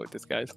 with these guys.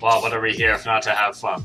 Well, what are we here if not to have fun?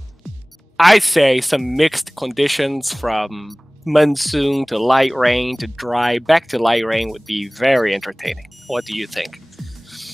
I say some mixed conditions from monsoon to light rain to dry back to light rain would be very entertaining. What do you think?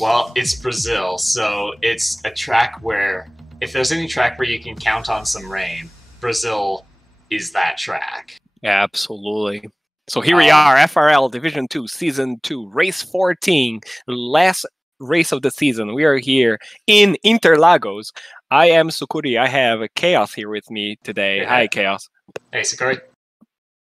Well, it's Brazil, so it's a track where if there's any track where you can count on some rain, Brazil is that track. Absolutely. So here we Um, are, FRL Division 2, Season 2, Race 14, last race of the season. We are here in Interlagos. I am Sukuri. I have Chaos here with me today. Hey, Hi, hey. Chaos. Hey, Sakuri.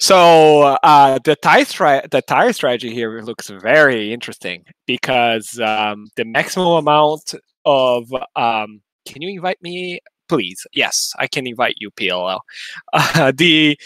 So uh, the tire stra- the tire strategy here looks very interesting because um, the maximum amount of um, can you invite me, please? Yes, I can invite you, PLL. Uh, the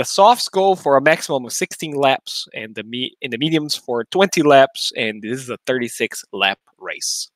the softs go for a maximum of 16 laps, and the me- in the mediums for 20 laps, and this is a 36 lap race.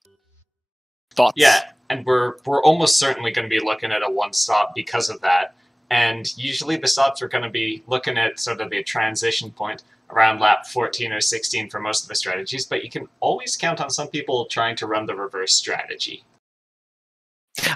Thoughts? Yeah, and we're we're almost certainly going to be looking at a one stop because of that. And usually the stops are going to be looking at sort of the transition point around lap 14 or 16 for most of the strategies, but you can always count on some people trying to run the reverse strategy.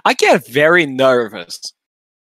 I get very nervous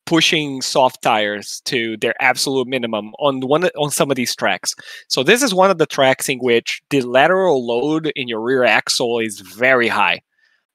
pushing soft tires to their absolute minimum on one on some of these tracks. So this is one of the tracks in which the lateral load in your rear axle is very high.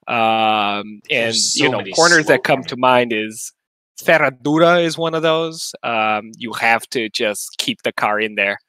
Um, and so you know corners that come to mind is Ferradura is one of those. Um, you have to just keep the car in there.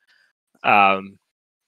Um,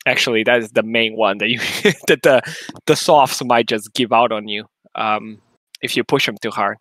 actually, that is the main one that you that the the softs might just give out on you um, if you push them too hard.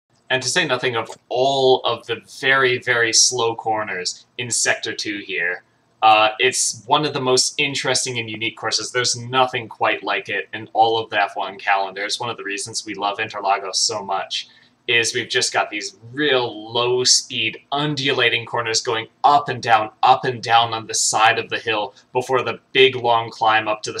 And to say nothing of all of the very, very slow corners in Sector 2 here. Uh, it's one of the most interesting and unique courses. There's nothing quite like it in all of the F1 calendar. It's one of the reasons we love Interlagos so much. Is we've just got these real low speed, undulating corners going up and down, up and down on the side of the hill before the big long climb up to the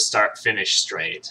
start finish straight.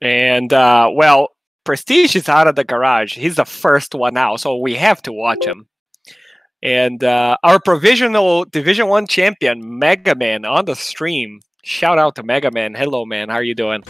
And uh, well, Prestige is out of the garage. He's the first one out, so we have to watch him. And uh, our provisional Division One champion, Mega Man, on the stream. Shout out to Mega Man. Hello, man. How are you doing?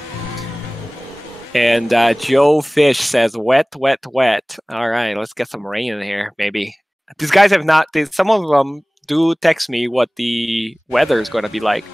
And uh, Joe Fish says, "Wet, wet, wet." All right, let's get some rain in here, maybe. These guys have not. They, some of them do text me what the weather is going to be like.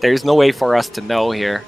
There's no way for us to know here.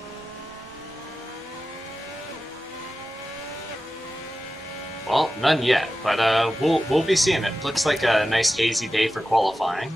Well, none yet, but uh, we'll we'll be seeing it. Looks like a nice hazy day for qualifying,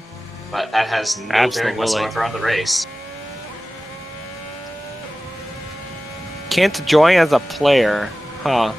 but that has no bearing whatsoever on the race. Can't join as a player, huh?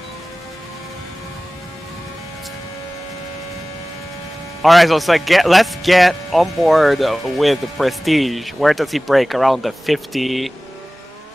All right, so get let's get on board with Prestige. Where does he brake? Around the 50.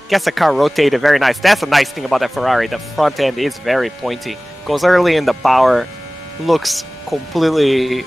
Guess the car rotated very nice. That's a nice thing about that Ferrari. The front end is very pointy. Goes early in the power. Looks completely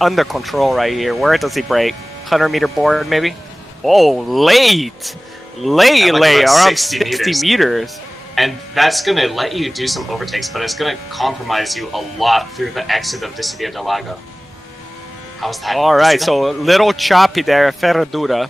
under control right here. Where does he brake? 100 meter board maybe? Oh, late. Late, At like late. Around 60 60 meters. meters. And that's going to let you do some overtakes, but it's going to compromise you a lot through the exit of Descida do Lago. How's that? All right, that? so a little choppy there, Ferradura.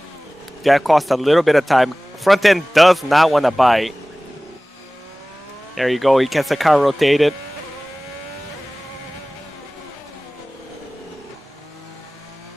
That cost a little bit of time. Front end does not want to bite. There you go. He gets the car rotated.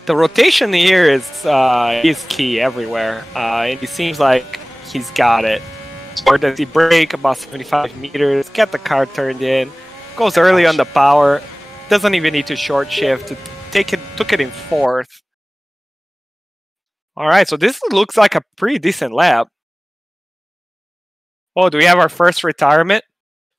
The rotation here is uh, is key everywhere, uh, and it seems like he's got it. Where does he brake? About 75 meters. Get the car turned in. Goes early on the power. Doesn't even need to short shift. Take it. Took it in fourth. All right, so this looks like a pretty decent lap. Oh, do we have our first retirement?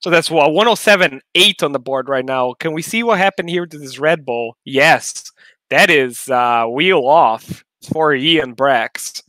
So that's what 107.8 on the board right now. Can we see what happened here to this Red Bull? Yes, that is uh, wheel off for Ian Bracks.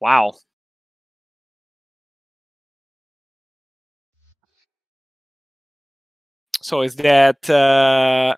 Wow. So is that uh,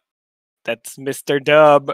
that's Mr. Dub?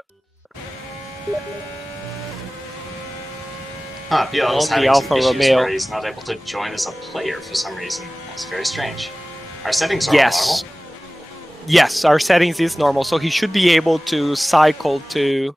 Huh, is having Alfa some issues Romeo. where he's not able to join as a player for some reason. That's very strange. Our settings are Yes. normal. Yes, our settings is normal, so he should be able to cycle to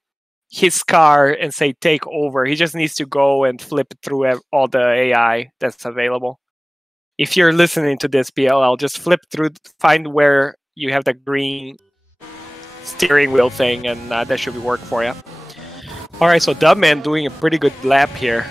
his car and say take over. He just needs to go and flip through all the AI that's available. If you're listening to this PLL, just flip through, find where you have the green steering wheel thing, and uh, that should be work for you. All right, so Dubman doing a pretty good lap here.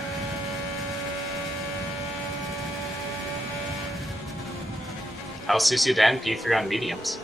Al Dan P3 on mediums.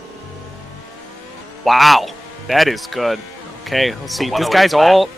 Wow, that is good. Okay, let's see. This guy's all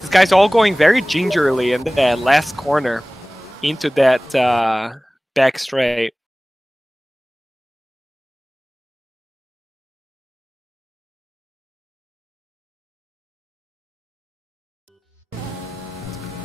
this guy's all going very gingerly in that last corner into that uh, back straight.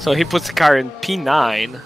So he puts the car in P9.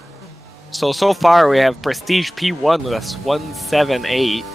So so far we have Prestige P1 with us 178.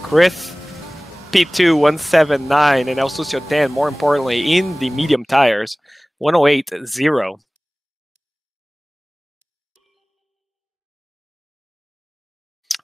Krith P2 179 and El Sucio 10, more importantly, in the medium tires, 108 0.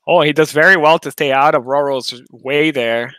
Oh, he does very well to stay out of Roro's way there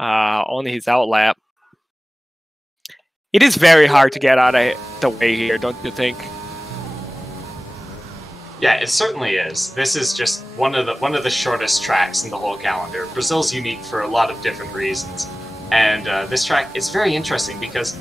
uh, on his outlap. It is very hard to get out of the way here, don't you think? Yeah, it certainly is. This is just one of the one of the shortest tracks in the whole calendar. Brazil's unique for a lot of different reasons, and uh, this track is very interesting because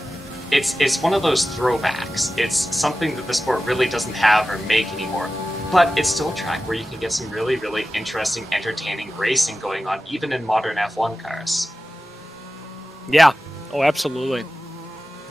it's it's one of those throwbacks. It's something that the sport really doesn't have or make anymore, but it's still a track where you can get some really really interesting, entertaining racing going on, even in modern F1 cars. Yeah. Oh, absolutely.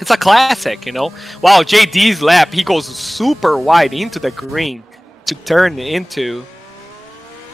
It's a classic, you know. Wow, JD's lap, he goes super wide into the green to turn into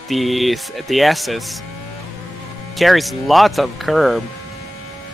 the the S's. Carries lots of curb.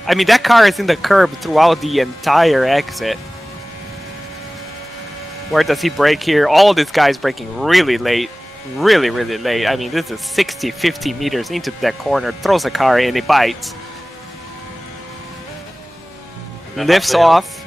I mean, that car is in the curb throughout the entire exit. Where does he brake here? All these guys braking really late. Really, really late. I mean, this is 60, 50 meters into that corner. Throws the car and it bites. Lifts up the hill. off,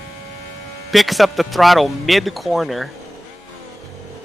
picks up the throttle mid corner.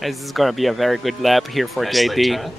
This is going to be a very good lap here for Nicely JD.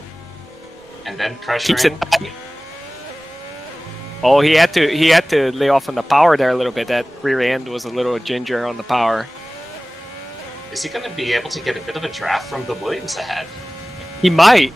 And then Keeps it. pressuring. Oh, he had to he had to lay off on the power there a little bit. That rear end was a little ginger on the power. Is he going to be able to get a bit of a draft from the Williams ahead? He might.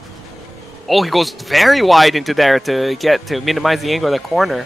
Oh, he goes very wide into there to get to minimize the angle of the corner.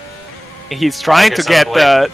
He's trying to get the.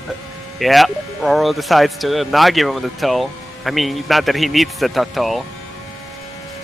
Yeah, Roro decides to not give him the toe. I mean, not that he needs the t- toe.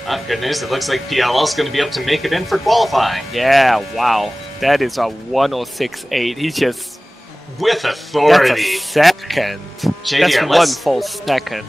Ah, good news. It looks like PLL is going to be able to make it in for qualifying Yeah, wow. That is a 106.8. He's just. with That's authority. a second. JD, That's one full second.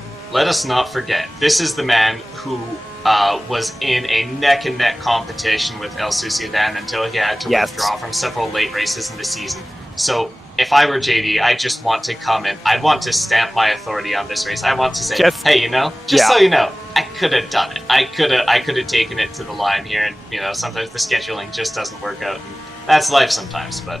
let us not forget this is the man who uh, was in a neck and neck competition with El Sucio Dan until he had to Yes. withdraw from several late races in the season. So. If I were JD, I just want to come in. I want to stamp my authority on this race. I want to say, Just- "Hey, you know, just Yeah. so you know, I could have done it. I could have, I could have taken it to the line here." And you know, sometimes the scheduling just doesn't work out, and that's life sometimes. But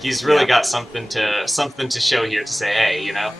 he's really Yeah. got something to something to show here to say, "Hey, you know,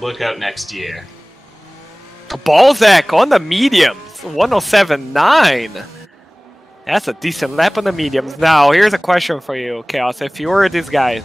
look out next year." Balzac on the mediums, 107.9. That's a decent lap on the mediums. Now, here's a question for you, Chaos. If you were these guys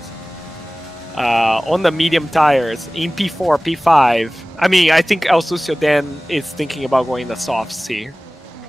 uh, on the medium tires in P4, P5, I mean, I think El Sucio Dan is thinking about going the softs here.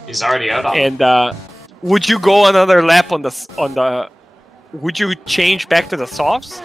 He's already out on. And uh, would you go another lap on the on the? Would you change back to the softs?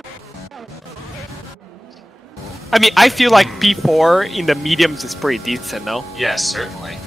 I mean, I feel like P4 in the mediums is pretty decent, no? yes, certainly.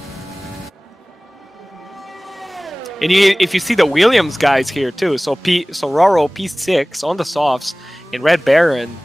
And you, if you see the Williams guys here too, so P, so Roro P6 on the softs and Red Baron,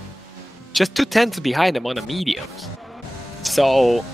just two tenths behind him on the mediums. So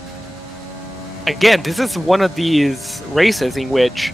again, this is one of these races in which,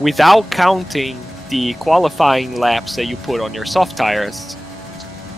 without counting the qualifying laps that you put on your soft tires,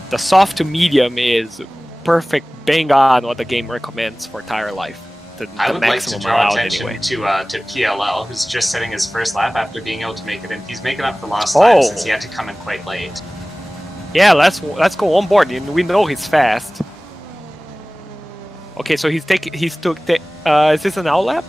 the soft to medium is perfect, bang on what the game recommends for tire life. The, I the would like to draw attention anyway. to uh, to PLL, who's just setting his first lap after being able to make it in. He's making up for lost time Oh. since he had to come in quite late. Yeah, let's let's go on board. We know he's fast. Okay, so he's taking. He's took. Uh, is this an outlap?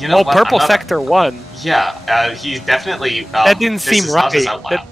You know oh, what? purple not- sector one. Yeah, uh, he definitely. Um, That didn't seem his right. That-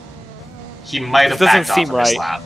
He might have backed seem off of this right. lap.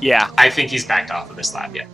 Yeah, I think he's backed off of this lap, yeah.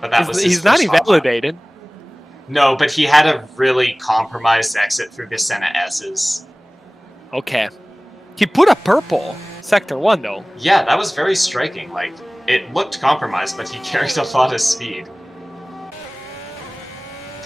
But that he's, was his he's not lap. invalidated. No, but he had a really compromised exit through the Senna S's. Okay, he put a purple sector one though. Yeah, that was very striking. Like, it looked compromised, but he carried a lot of speed.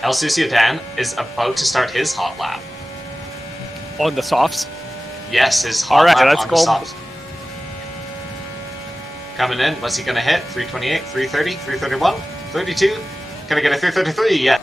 El Dan is about to start his hot lap. on the softs. Yes, his hot All right, lap let's on go. the softs. Coming in, what's he gonna hit? 328, 330, 331, 32. Gonna get a 333, yeah.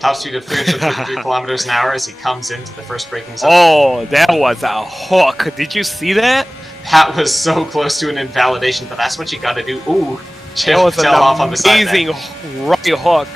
Top speed of 333 kilometers an hour as he comes into the first braking zone. Oh, that was a hook. Did you see that? That was so close to an invalidation, but that's what you gotta do. Ooh, That chill, was off on the side. amazing right hook.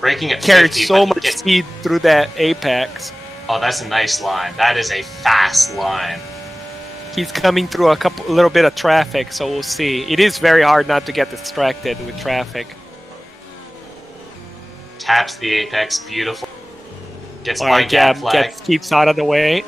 Braking at Carried 50, so much speed through that apex. Oh, that's a nice line. That is a fast line. He's coming through a couple, a little bit of traffic, so we'll see. It is very hard not to get distracted with traffic. Taps the apex, beautiful. Gets my right, gap flag. gets keeps out of the way.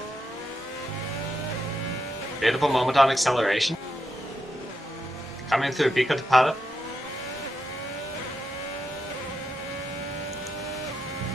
Bit of a moment on acceleration. Coming through Bico de Pato.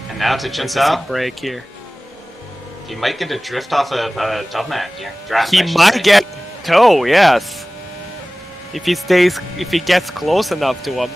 And now to Let's break here. He might get a drift off of uh, Dubman here. Draft, He might say. get toe, yes. If he stays, if he gets close enough to him.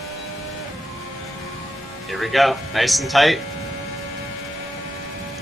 Here we go. Nice and tight.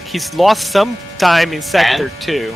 He's lost some time in sector two.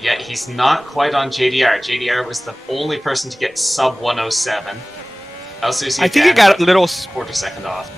Yeah, he's not quite on JDR. JDR was the only person to get sub 107. El I think he got a little. quarter second off.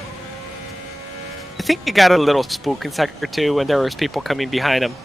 I think he got a little spook in sector two when there was people coming behind him.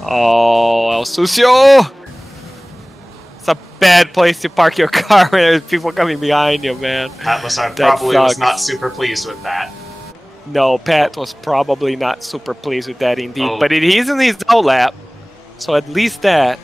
Oh, El Sucio! It's a bad place to park your car when there's people coming behind you, man. Pat Lassard That probably was not super pleased with that. No, Pat was probably not super pleased with that indeed, Oh. but it is in his outlap, so at least that.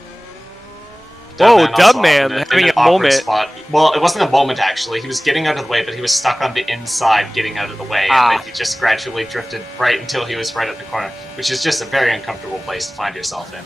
Oh, Dubman in a- in having a moment. Spot. Well, it wasn't a moment actually. He was getting out of the way, but he was stuck on the inside, getting out of the way, Ah. and then he just gradually drifted right until he was right at the corner, which is just a very uncomfortable place to find yourself in.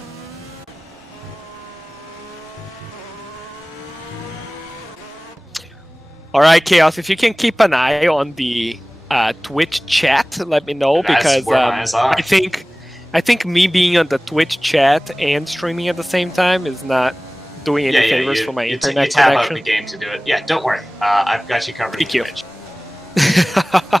All right, Chaos, if you can keep an eye on the uh, Twitch chat, let me know That's because um. I think I think me being on the Twitch chat and streaming at the same time is not doing any yeah, yeah, favors you, for my you, t- internet you tab out connection. the game to do it. Yeah, don't worry. Uh, I've got you covered. Thank you.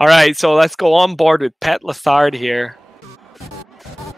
All right, so let's go on board with Pat Lassard here.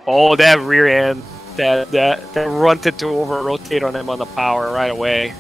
Oh, that rear end, that that that wanted to over rotate on him on the power right away.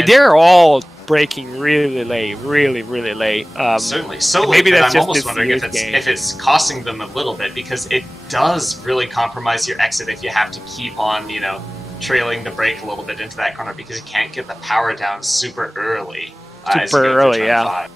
And- They're all braking really late, really, really late. Um, Certainly, so late maybe that that's I'm almost wondering if it's game. if it's costing them a little bit because it does really compromise your exit if you have to keep on, you know, trailing the brake a little bit into that corner because you can't get the power down super early. uh, Super early, yeah. five.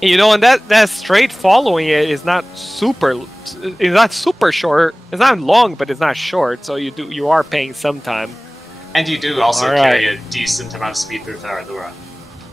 You know, and that that straight following it is not super. It's not super short. It's not long, but it's not short. So you do you are paying some time. And you do also All carry a decent amount of speed through Ferradura.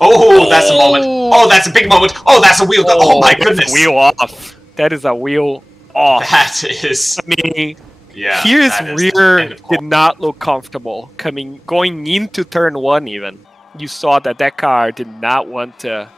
Oh, that's a moment. Oh, that's a big moment. Oh, that's a wheel. Oh, my goodness. Wheel off. That is a wheel off. That is, I mean, yeah. his that is the rear did not look comfortable coming going into turn one. Even you saw that that car did not want to.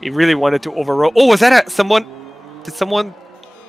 He really wanted to overrode. Oh, was that a, someone? Did someone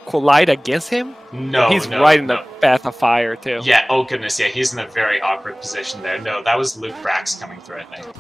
collide against him? No, He's no, right in no. the bath of fire too. Yeah, oh goodness, yeah, he's in a very awkward position there. No, that was Luke Bracks coming through, I think.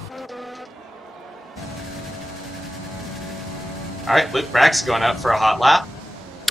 Alright, Luke Bracks going up for a hot lap.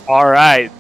All right.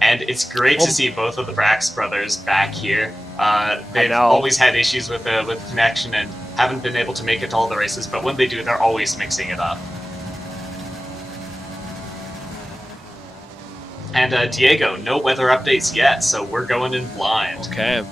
And it's great Oh. to see both of the Bracks brothers back here. Uh, they've always had issues with uh, with connection and haven't been able to make it to all the races, but when they do, they're always mixing it up. And uh, Diego, no weather updates yet, so we're going in blind. Okay.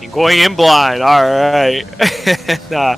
You're going in blind. All right. Uh,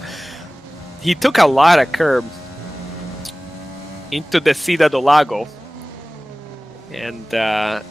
he took a lot of curb. into the Cida do Lago. And uh,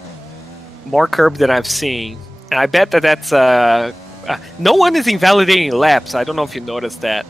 more curb than I've seen. And I bet that that's. Uh, uh, no one is invalidating laps. I don't know if you noticed that.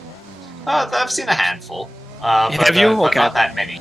Uh, I've seen a handful. Uh, but, Have you? uh, Okay. not that many.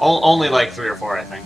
O- only like three or four, I think.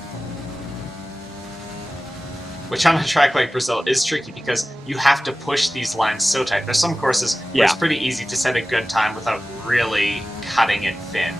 Which on a track like Brazil is tricky because you have to push these lines so tight. There's some courses where it's pretty easy to set a good time without really cutting it thin.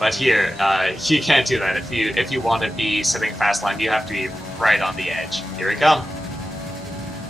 But here, uh, you can't do that. If you if you want to be setting a fast line, you have to be right on the edge. Here we come.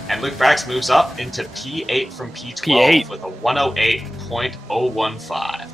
And Luke Bracks moves up into P8 from P12 P8. with a 108.015.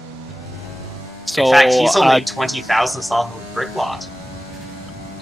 So, In fact, he's only uh, 20 thousandths off of Bricklot.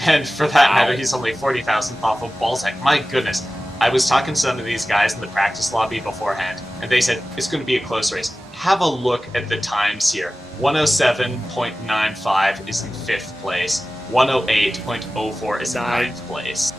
And for that matter, he's only 40 thousandth off of Balzac. My goodness. I was talking to some of these guys in the practice lobby beforehand, and they said it's going to be a close race. Have a look at the times here. 107.95 is in fifth place. 108.04 is in ninth place.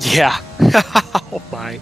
yeah. oh my.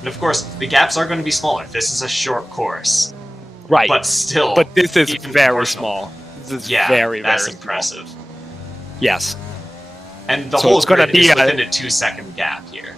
And of course, the gaps are going to be smaller. This is a short course, Right. but still, But this is very small. This is yeah, very, that's very impressive. Small. Yes. And the So whole it's grid be a- within a two-second gap here.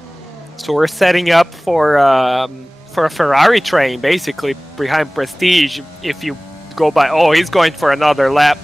So we're setting up for um, for a Ferrari train, basically behind Prestige. If you go by, oh, he's going for another lap.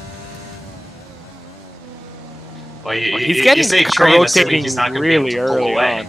Well, you, Well, he's you getting the train, rotating he's not really be able to pull early away. on.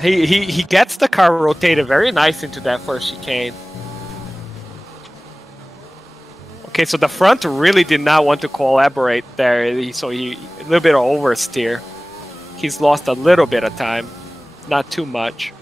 He, he he gets the car rotated very nice into that first chicane. Okay, so the front really did not want to collaborate there, so he a little bit of oversteer. He's lost a little bit of time, not too much.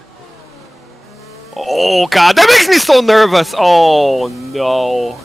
Oh god, that makes me so nervous. Oh no.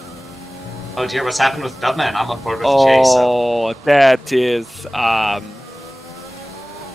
Oh dear, what's happened with Dubman? I'm on board with Jay, so Oh, that is. Um,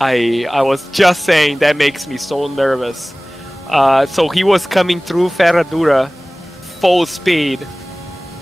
I I was just saying that makes me so nervous. Uh, so he was coming through Ferradura, full speed.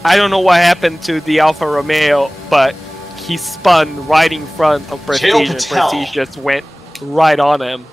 I don't know what happened to the Alfa Romeo, but he spun right in front of Prestige, and Prestige just went right on him.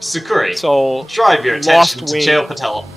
Sakuri, So drive your attention to wing. J.O. Patel.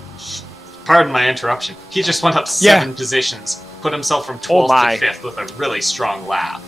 Pardon my interruption. He just went up Yeah. seven positions, put himself from 12th Oh to 5th with a really strong lap.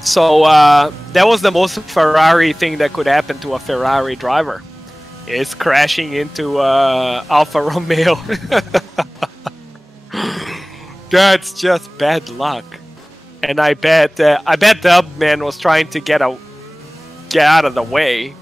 So uh, that was the most Ferrari thing that could happen to a Ferrari driver. Is crashing into uh, Alfa Romeo. That's just bad luck. And I bet uh, I bet Dubman was trying to get out get out of the way.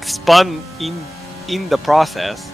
Spun in in the process.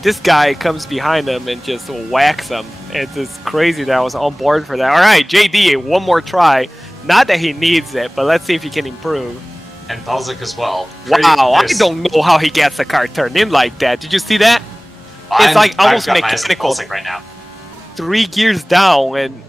This guy comes behind him and just whacks him. It's just crazy that I was on board for that. All right, JD, one more try. Not that he needs it, but let's see if he can improve. And Balzac as well. Pretty- Wow, I don't know how he gets the car turned in like that. Did you see that? I'm- like almost got my eyes on mechanical. Right now. Three gears down and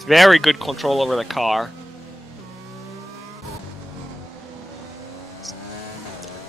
very good control over the car.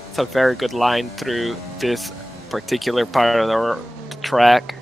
It's a very good line through this particular part of the track.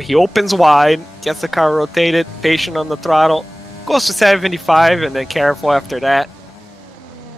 He opens wide, gets the car rotated, patient on the throttle, goes to 75, and then careful after that.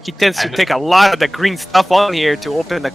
He tends to take a lot of the green stuff on here to open the.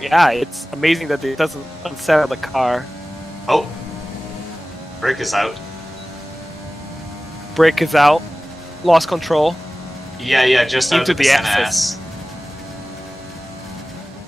Yeah, it's amazing that it doesn't unsettle the car. Oh. Brick is out. Brake is out, lost control. Yeah, yeah, just out Into of the the axis. S.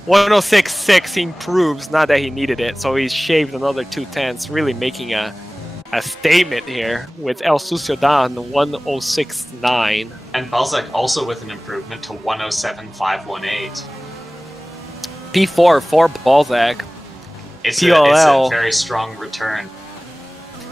1066 he improves, not that he needed it, so he's shaved another two tenths, really making a a statement here with El Sucio Dan 1069. And Balzac also with an improvement to 107.518. P4 for Balzac. It's a, it's a very strong return.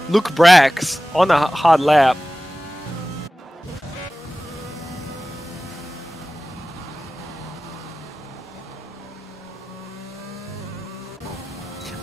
Luke Bracks on a hot lap.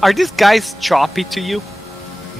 Are these guys choppy to you?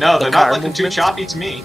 No, The they're car not looking too choppy to me.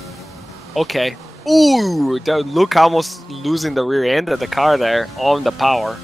Okay. Ooh, the Luke almost losing the rear end of the car there on the power.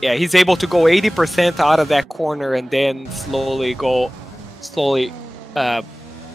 Yeah, he's able to go 80% out of that corner and then slowly go, slowly uh,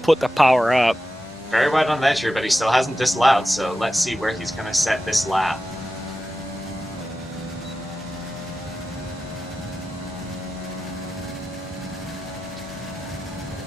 put the power up. very wide on the edge here, but he still hasn't disallowed, so let's see where he's going to set this lap.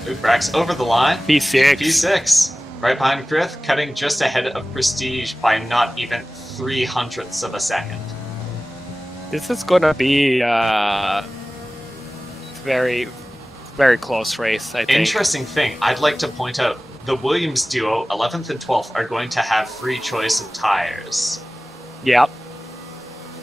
Ooh, Bracks over the line. P6. P6. Right behind Krith, cutting just ahead of Prestige by not even three hundredths of a second. This is gonna be uh, very, very close race. I think. Interesting thing, I'd like to point out the Williams duo, 11th and 12th, are going to have free choice of tires. Yep.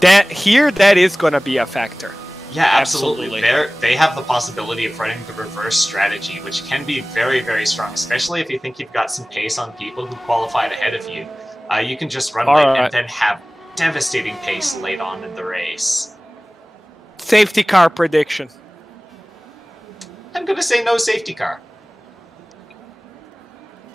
That here, that is gonna be a factor. Yeah, absolutely. Absolutely. They're, have the possibility of running the reverse strategy, which can be very, very strong, especially if you think you've got some pace on people who qualified ahead of you. Uh, you can just run All late right. and then have devastating pace late on in the race. Safety car prediction. I'm going to say no safety car.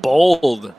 Bold.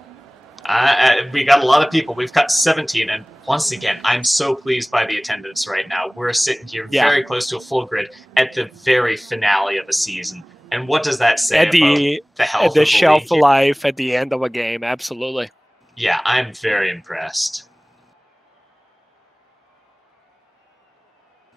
Uh, uh, we got a lot of people. We've got 17, and once again, I'm so pleased by the attendance right now. We're sitting here Yeah. very close to a full grid at the very finale of a season. And what does that say At about the the health at the of shelf league life at the end of a game, absolutely. Yeah, I'm very impressed.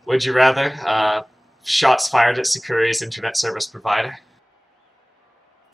Would you rather uh, shots fired at Sakuri's internet service provider?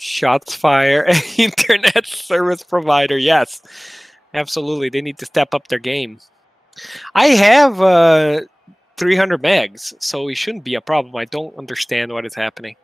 Shots fire, internet service provider. Yes, absolutely. They need to step up their game. I have uh, 300 megs, so it shouldn't be a problem. I don't understand what is happening.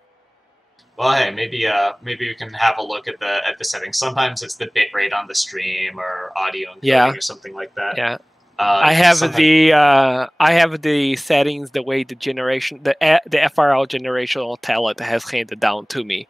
Well, hey, maybe uh, maybe we can have a look at the at the settings. Sometimes it's the bit rate on the stream or audio encoding Yeah. or something like that. Yeah, Uh, I have sometimes- the uh, I have the settings the way the generation the the FRL generational talent has handed down to me,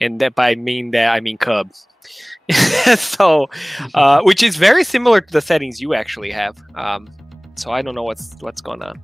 and that by mean that I mean Cub. so, uh, which is very similar to the settings you actually have. Um, so I don't know what's what's going on.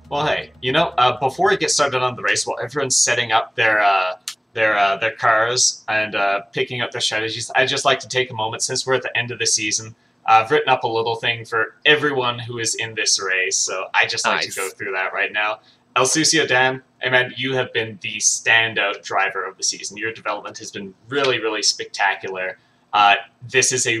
Well, hey, you know, uh, before we get started on the race, while everyone's setting up their uh, their uh, their cars and uh, picking up their strategies, I'd just like to take a moment since we're at the end of the season. I've written up a little thing for everyone who is in this race, so I just like Nice. to go through that right now. El Sucio Dan, I mean, you have been the standout driver of the season. Your development has been really, really spectacular. Uh, this is a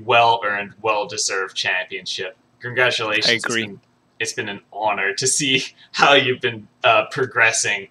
well earned, well deserved championship. Congratulations. I It's agree. been- it's been an honor to see how you've been uh, progressing.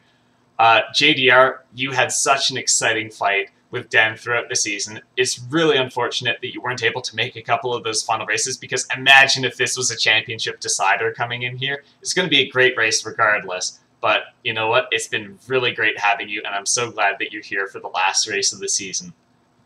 Uh, JDR, you had such an exciting fight with Dan throughout the season. It's really unfortunate that you weren't able to make a couple of those final races because imagine if this was a championship decider coming in here. It's going to be a great race regardless. But you know what? It's been really great having you, and I'm so glad that you're here for the last race of the season.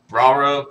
Roro,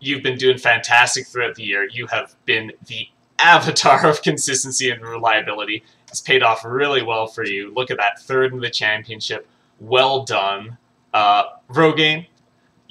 you've been doing fantastic throughout the year. You have been the avatar of consistency and reliability. It's paid off really well for you. Look at that third in the championship. Well done. Uh, Rogaine,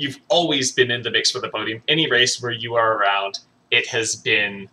you've always been in the mix for the podium. Any race where you are around, it has been,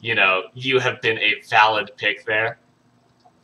you know, you have been a valid pick there.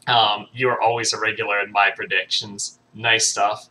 Um, you are always a regular in my predictions. Nice stuff.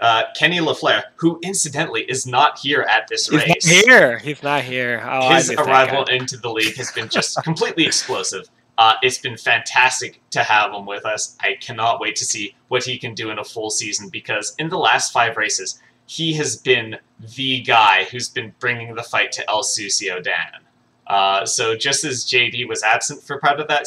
Uh, Kenny LaFleur, who incidentally is not here at this He's race not here. He's not here. Oh, his arrival into the league has been just completely explosive. Uh, it's been fantastic to have him with us. I cannot wait to see what he can do in a full season because in the last five races, he has been the guy who's been bringing the fight to El Sucio Dan. Uh, so just as JD was absent for part of that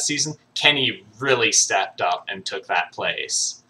season, Kenny really stepped up and took that place.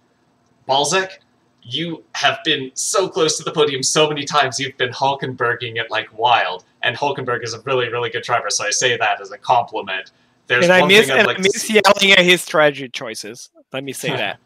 Balzac, you have been so close to the podium so many times. You've been Hulkenberging it like wild, and Hulkenberg is a really, really good driver. So I say that as a compliment. There's And I miss thing I'd and like I miss yelling at his strategy choices. Let me say that.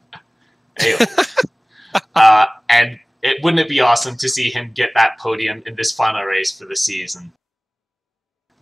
Uh, and it wouldn't it be awesome to see him get that podium in this final race for the season?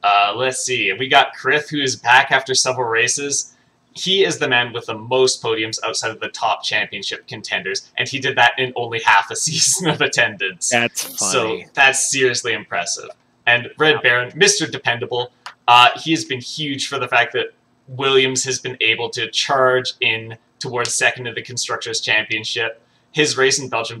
Uh, let's see. We got Krith, who is back after several races. He is the man with the most podiums outside of the top championship contenders, and he did that in only half a season of attendance. That's funny. So that's seriously impressive. And Red Baron, Mr. Dependable, uh, he has been huge for the fact that Williams has been able to charge in towards second in the Constructors' Championship. His race in Belgium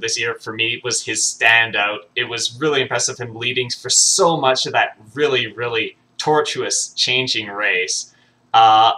this year, for me, was his standout. It was really impressive him leading for so much of that really, really tortuous changing race. Uh,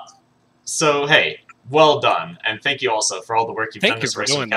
so, hey, well done. And thank you also for all the work you've Thank done you this for race. doing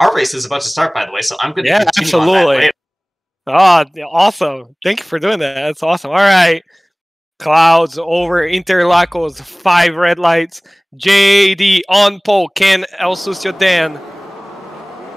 Our race is about to start, by the way, so I'm going to Yeah, that absolutely. later. Oh, awesome. Thank you for doing that. That's awesome. All right. Clouds over Interlagos, five red lights. JD on pole. Can El Sucio Dan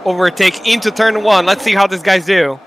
overtake into turn one? Let's see how these guys do.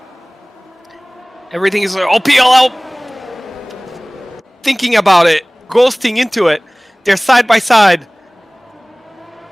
Everything is oh PLL thinking about it, ghosting into it. They're side by side.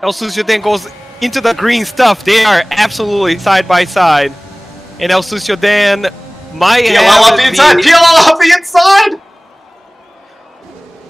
El Sucio then goes into the green stuff. They are absolutely side by side. And El Sucio Dan might PLL off the inside! PLL off the inside!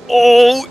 Oh,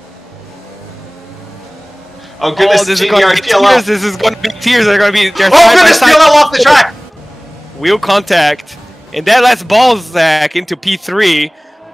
Oh oh, goodness, this is going to be PLL. tears. This is going to be tears. They're going to be. They're Oh goodness. PLL off the track! Wheel contact, and that lets Balzac into P3.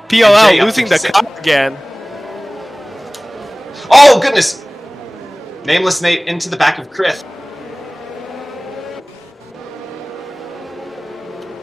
PLL losing the cut again. Oh goodness! Nameless Nate into the back of Krith.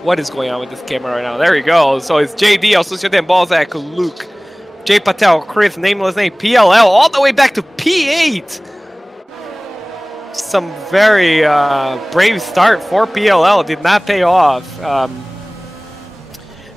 What is going on with this camera right now? There we go. So it's JD, Associate and Balzac, Luke, Jay Patel, Krith, Nameless Nate, PLL, all the way back to P8. Some very uh, brave start for PLL. Did not pay off. Um,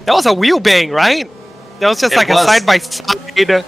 that was a wheel bang, right? That was just It like was. a side by side.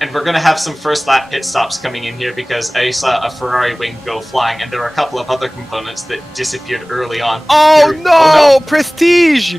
And we're gonna have some first lap pit stops coming in here because I saw a Ferrari wing go flying, and there were a couple of other components that disappeared early on. Oh Here- no, Prestige!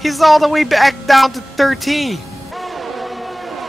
He's all the way back down to 13.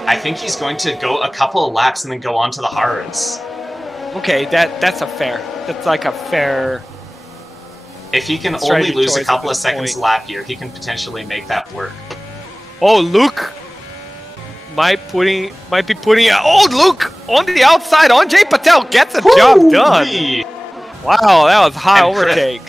I think he's going to go a couple of laps and then go on to the hards. Okay, that that's a fair. That's like a fair. If he can only lose a couple of seconds point. lap here, he can potentially make that work. Oh, Luke might putting might be putting. Oh, Luke on the outside on Jay Patel gets the job done. Wow, that was high And overtake.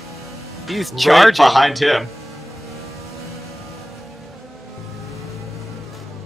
He's Right charging. behind him.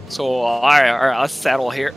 So all right, all right, let's settle here.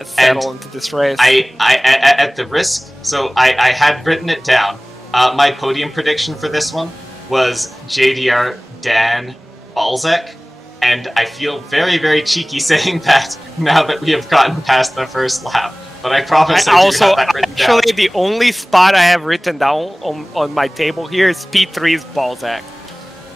Let's And into this race. I, I, at the risk, so I, I had written it down. Uh, my podium prediction for this one was JDR, Dan, Balzac, and I feel very, very cheeky saying that now that we have gotten past the first lap. But I promise I, I do also have that written down. actually the only spot I have written down on, on my table here is P3's Balzac.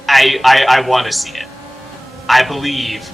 I, I, I want to see it. I believe.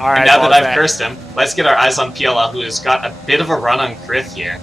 All right, and now that I've cursed him, let's get our eyes on PLL, who has got a bit of a run on Krith here.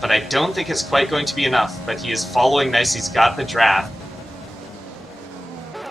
But I don't think it's quite going to be enough. But he is following nice. He's got the draft.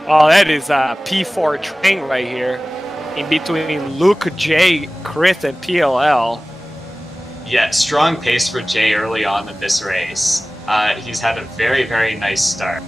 Oh, that is a P4 train right here, in between Luke, J, Krith, and PLL. Yeah, strong pace for Jay early on in this race. Uh, he's had a very, very nice start.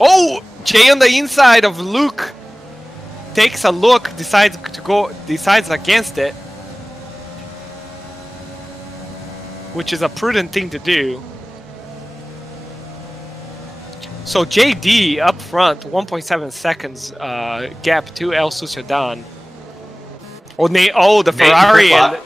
Oh, Jay on the inside of Luke takes a look, decides to go, decides against it, which is a prudent thing to do. So JD up front, 1.7 seconds uh, gap to El Sucio Dan. Oh, Na- oh, the Nate and Ferrari Brit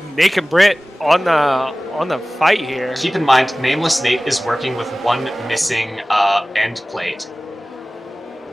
and Nick and Britt on the on the fight here. Keep in mind, Nameless Nate is working with one missing uh, end plate.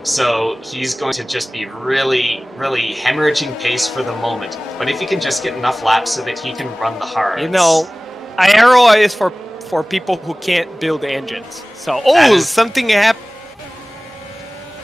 So he's going to just be really, really hemorrhaging pace for the moment. But if he can just get enough laps so that he can run the hards. You know, Aero is for for people who can't build engines. So, oh, is- something happened.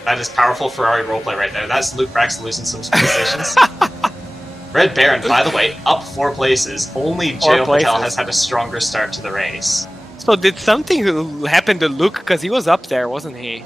That is powerful Ferrari roleplay right there. That's Luke Bracks losing some positions. Red Baron, by the way, up four places. Only J.O. Patel has had a stronger start to the race. So, did something happen to Luke? Because he was up there, wasn't he?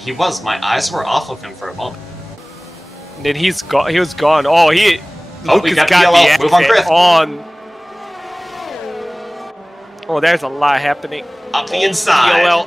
He was. My eyes were off of him for a moment. And then he's gone. He was gone. Oh, he. Oh, Luke we got got PLL. the Move on, Griff. on. Oh, there's a lot happening. Up the inside. PLL.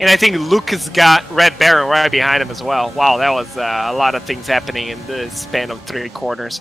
And I think Luke has got Red Baron right behind him as well. Wow, that was uh, a lot of things happening in the span of three quarters.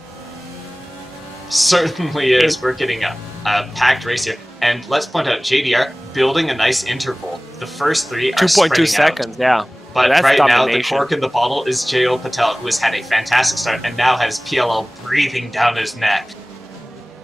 Certainly is. We're getting a, a packed race here. And let's point out, JDR building a nice interval. The first three are 2.2 spreading out. seconds, yeah. But right now, the cork in the bottle is J.O. Patel, who has had a fantastic start and now has PLL breathing down his neck.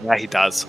Yeah, he does.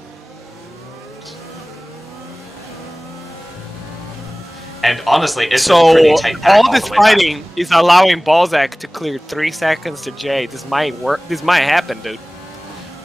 And honestly, it's so a pretty tight pack all this the way back. fighting is allowing Balzac to clear three seconds to Jay. This might work. This might happen, dude.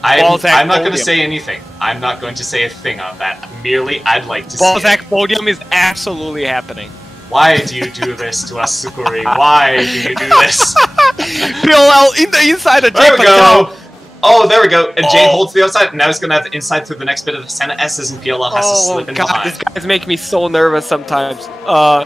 I'm, I'm not going to say anything. I'm not going to say a thing on that. Merely, I'd like to see Balzac it. podium is absolutely happening. Why do you do this to us, Sukuri? Why do you do this? PLL in the inside of Jay There we go. Oh, there we go. And Jay Oh. holds the outside. Now he's going to have the inside through the next bit of the Senna S's, and PLL has to Oh slip in god, behind. these guys make me so nervous sometimes. Uh,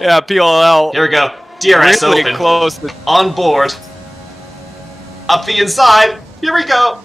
yeah, PLL Here we go. DRS really open. close. On board. Up the inside. Here we go.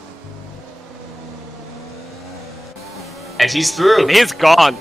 And he's through. and he's gone.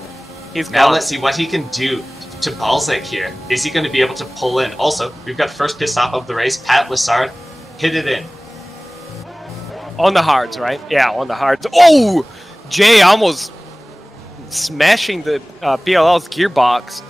He's Now gone. let's see what he can do to Balzac here. Is he going to be able to pull in? Also, we've got first piss off of the race. Pat Lassard hit it in. On the hards, right? Yeah, on the hards. Oh! Jay almost smashing the uh, PLL's gearbox.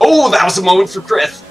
Oh, that was a moment for Chris.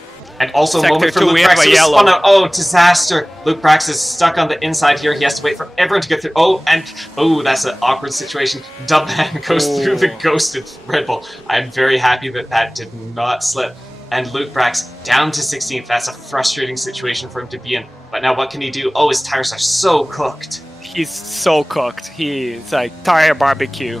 And also Sector moment for two, Luke we have Bracks. a who was yellow. spun out. Oh, disaster. Luke Bracks is stuck on the inside here. He has to wait for everyone to get through. Oh, and oh, that's an awkward situation. Dubman goes through the Oh. ghosted Red Bull. I'm very happy that that did not slip. And Luke Bracks down to 16th. That's a frustrating situation for him to be in. But now what can he do? Oh, his tires are so cooked. He's so cooked. He's like tire barbecue.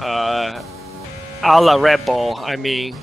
Uh, a la Red Bull. I mean,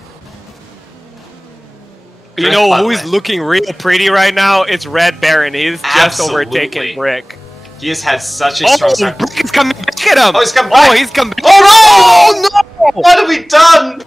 you know who is looking real pretty right now? It's Red Baron. He's just Absolutely. overtaken Brick. He has had such a Oh, strong start. Brick is coming back at him. Oh, he's coming Oh, back. he's coming. Oh, no! Oh no! What have we done?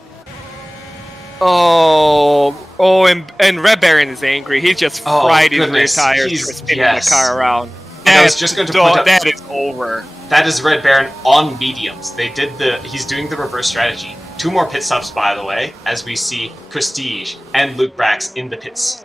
Oh, oh, and and Red Baron is angry. He just Oh, fried his rear tires He's- for spinning yes. the car around. And I was just going to point oh, out- that is over. That is Red Baron on mediums. They did the. He's doing the reverse strategy. Two more pit stops, by the way, as we see Prestige and Luke Bracks in the pits.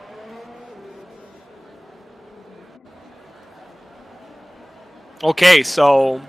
Okay, so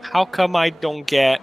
how come I don't get?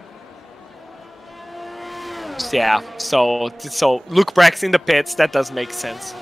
Yeah, so so Luke Bracks in the pits. That does make sense.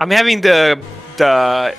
I'm having the the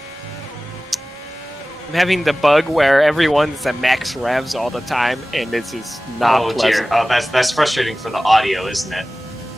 I'm having the bug where everyone's at max revs all the time, and this is not oh pleasant. dear. Oh, that's that's frustrating for the audio, isn't it?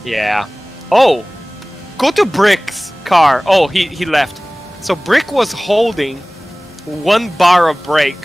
Yeah. Oh, go to Brick's car. Oh, he he left. So Brick was holding one bar of brake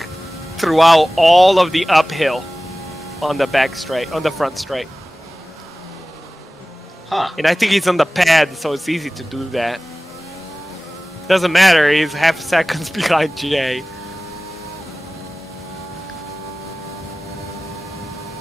throughout all of the uphill on the back straight, on the front straight. Huh. And I think he's on the pad, so it's easy to do that. Doesn't matter. He's half seconds behind Jay.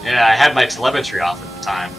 Yeah, I had my telemetry off at the time.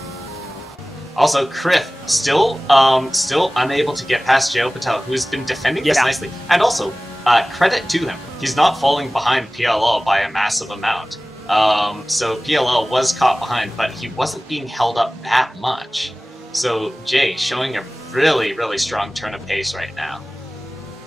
Also, Krith still um still unable to get past J.O. Patel, who's been defending this nicely. And also, uh, credit to him, he's not falling behind PLL by a massive amount. Um, so PLL was caught behind, but he wasn't being held up that much. So Jay showing a really really strong turn of pace right now.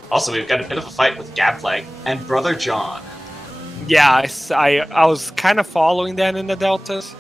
Also, we've got a bit of a fight with Gabflag and Brother John. Yeah, I I was kind of following that in the deltas.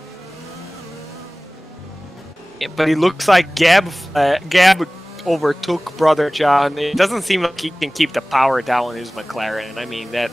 Yeah, But it looks like Gab uh, Gab overtook Brother John. It doesn't seem like he can keep the power down on his McLaren. I mean, that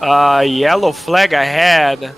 uh, yellow flag ahead.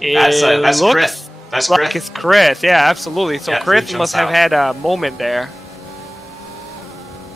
That's uh, that's Chris. That's like Chris. Chris. Yeah, absolutely. So Yeah, Chris must have out. had a moment there.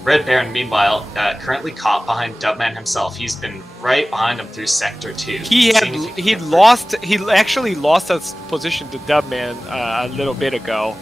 Red Baron, meanwhile, uh, currently caught behind Dubman himself. He's been right behind him through Sector 2. He had he lost he actually lost his position to Dubman uh, a little bit ago.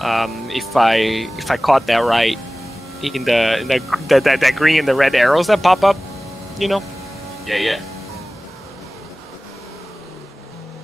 Um, if I if I caught that right, in the in the that, that that green and the red arrows that pop up, you know. Yeah, yeah.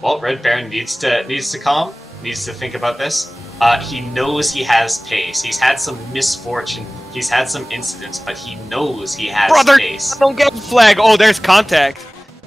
Well, Red Baron needs to needs to calm, needs to think about this. Uh, he knows he has pace. He's had some misfortune. He's had some incidents, but he knows he has Brother, pace. don't get flag. Oh, there's contact.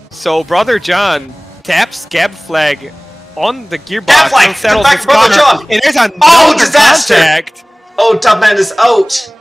So brother John taps Gab flag on the gearbox Gab flag! and settles Back Brother. John! And there's another Oh, disaster! contact. Oh, Dubman is out.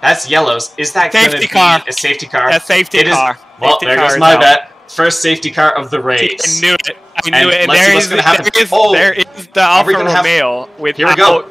That's yellows. Is that Safety be car. a safety car? A safety It is- car. Well, Safety there car goes my bet. First safety car of the race. I knew it. I And knew it. And let's see there is, there is, Oh, there is the Alfa gonna have- Romeo with Here we go.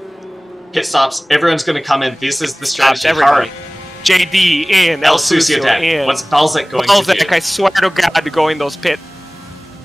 Pit stops. Everyone's going to come in. This is the strategy. everybody. JD in, El El Sucio in. What's Balzac going to Balzac, do? I swear to God, going in those pit.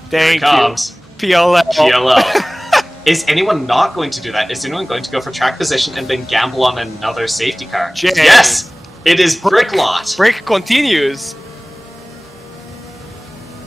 Here Thank it comes. you. PLL. PLL. Is anyone not going to do that? Is anyone going to go for track position and then gamble on another safety car? Jay. Yes! It is Bricklot. Brick continues.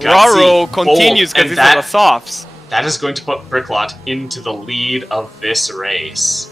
Roro continues because he's that- on the softs. That is going to put Bricklot into the lead of this race.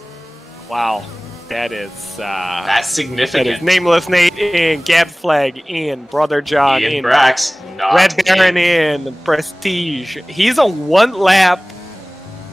Wow, that is uh, That's that is significant. nameless Nate in, Gab Flag in, Brother John Ian in, Bracks, not Red Baron in. in, Prestige. He's on one lap.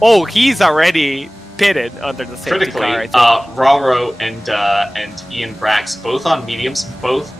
Oh, he's already pitted under the safety Critically, car. Think. uh, Roro and uh, and Ian Bracks, both on mediums, both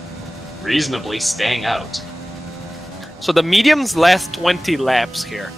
reasonably staying out. So the mediums last 20 laps here.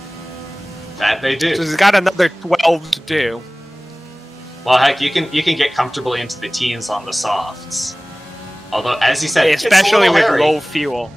That they do. So he's got another 12 to do. Well, heck, you can you can get comfortably into the teens on the softs. Although, as you said, especially with hairy. low fuel.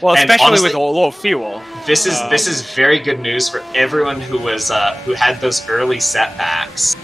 Well, And especially honestly- with low fuel. This is this um, is very good news for everyone who was uh, who had those early setbacks.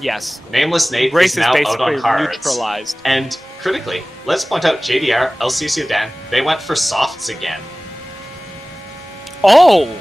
Yes. Nameless Nate Race is is now out basically on hards. neutralized. And critically, let's point out JDR, El Sucio Dan, they went for softs again. Oh,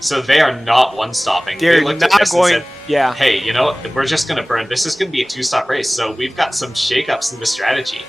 So they are not one stopping. they're they looked at not this going. and said, yeah. hey, you know, we're just going to burn. This is going to be a two stop race, so we've got some shakeups in the strategy.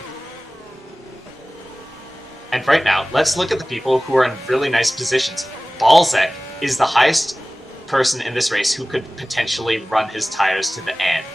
And right now, let's look at the people who are in really nice positions. Balzac is the highest person in this race who could potentially run his tires to the end.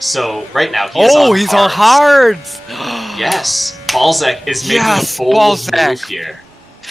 So right now, he Oh, he's on hards. Yes, Balzac is making Yes, a bold Balzac. move here.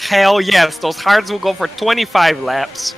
Hell yes, those hards will go for 25 laps.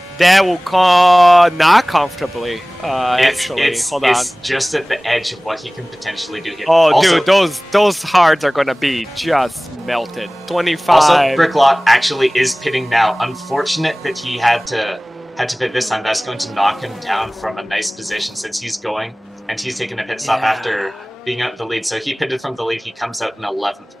That will come not comfortably. Uh, It's, actually, it's, hold on. it's just at the edge of what he can potentially do here. Oh, Also- dude, those those hards are gonna be just melted. 25. Also, Bricklot actually is pitting now. Unfortunate that he had to had to pit this time. That's going to knock him down from a nice position since he's going and he's taking a pit stop Yeah. after being out the lead. So he pitted from the lead. He comes out in 11th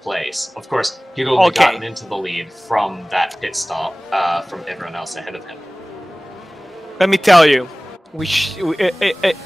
place. Of course, he'd only Okay. gotten into the lead from that pit stop uh, from everyone else ahead of him. Let me tell you, we sh- we- it, it, it,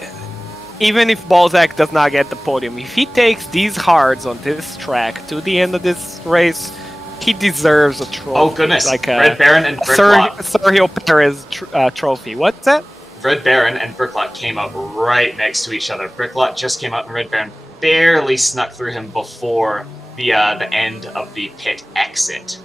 even if Balzac does not get the podium, if he takes these hards on this track to the end of this race, he deserves a trophy. Oh goodness! like a Red Baron and Ser- Sergio Perez tr- uh, trophy. What's that? Red Baron and Bricklot came up right next to each other. Bricklot just came out, and Red Baron barely snuck through him before the uh, the end of the pit exit.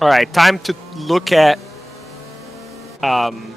All right, time to look at um.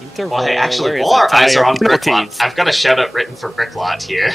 Interval. Well, hey, actually, while our eyes are on Bricklot. I've got a shout out written for Bricklot here.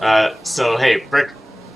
Uh, so, hey, Brick,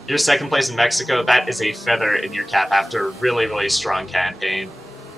your second place in Mexico, that is a feather in your cap after a really, really strong campaign.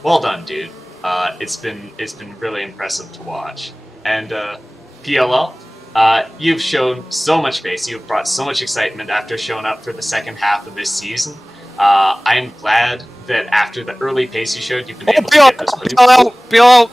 Well done, dude. Uh, it's been it's been really impressive to watch. And uh, PLL, uh, you've shown so much face. You've brought so much excitement after showing up for the second half of this season. Uh, I am glad that after the early pace you showed, you've been Oh, able to get this. Bill, Bill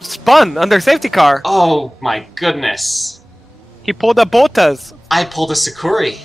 spun under safety car. Oh my goodness. He pulled a Bottas. I pulled a Sakuri.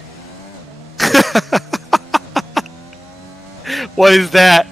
What is that?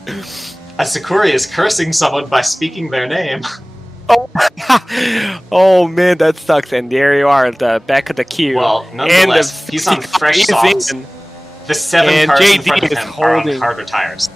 A Sakuri is cursing someone by speaking their name. Oh, oh man, that sucks. And there you are, at the back of the queue. Well, nonetheless, the he's on fresh in. The seven And cars in JD front of is him are on holding- harder tires.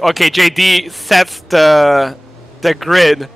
Okay, JD sets the the grid.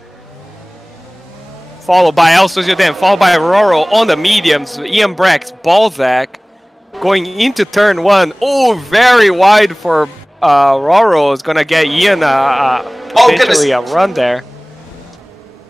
Followed by El Sucio Dan, followed by Roro on the mediums. Ian Bracks, Balzac, going into turn one. Oh, very wide for uh, Roro. Is gonna get Ian uh, uh, Oh, potentially a run there.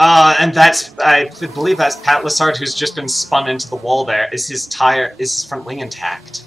Uh, and that's, I believe that's Pat Lassard who's just been spun into the wall there. Is his tire, is his front wing intact?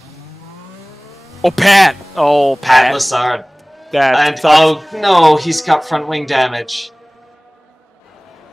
Oh, Pat. Oh, Pat Pat. Lassard. That And, sucks. oh no, he's got front wing damage.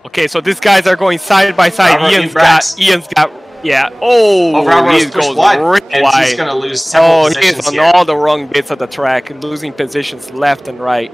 Okay, so these guys are going side by side. Robert Ian's Ian got, Ian's got, yeah. Oh, Oh, goes wide, real and wide. he's going to lose oh, several Oh, he's on here. all the wrong bits of the track, losing positions left and right.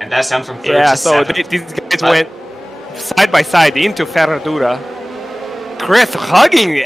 And that's down from third Yeah, to so seventh. th- these guys went side by side into Ferradura. Chris hugging.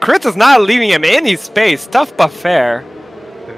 Chris is not leaving him any space. Tough but fair.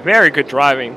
Very good driving.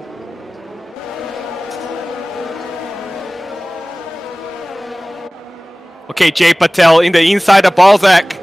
Okay, Jay Patel in the inside of Balzac.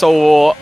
So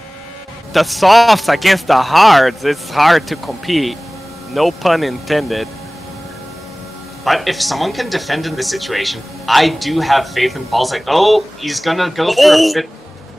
the softs against the hards, it's hard to compete. No pun intended. But if someone can defend in this situation, I do have faith in Balzac. Oh, he's gonna go for Oh! a bit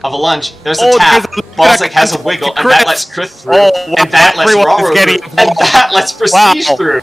of a lunge. There's a Oh, tap. there's a- Balzac has a wiggle, and that lets Krith through, Oh, and that lets Roro through, and that lets Prestige Wow. through.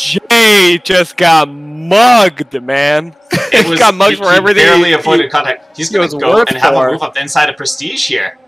Jay just got mugged, man. It he was got mugged he, for he everything. barely he- avoided contact. He's he gonna go and have for. a move up the inside of Prestige here.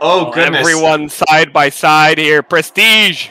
Oh, goodness! Everyone side by side here. Prestige.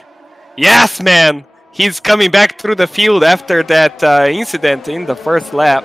Yes, man. He's coming back through the field after that uh, incident in the first lap.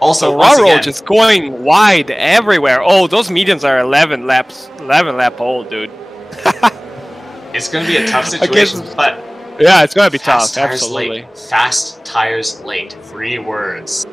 Also, So once Roro again, just going wide everywhere. Oh, those medians are 11 laps, 11 lap old, dude. it's going to be a tough situation, but Yeah, it's gonna be fast tough. tires Absolutely. late. Fast tires late. Three words.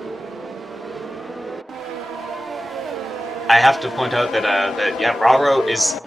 I have to point out that uh, that yeah, Roro is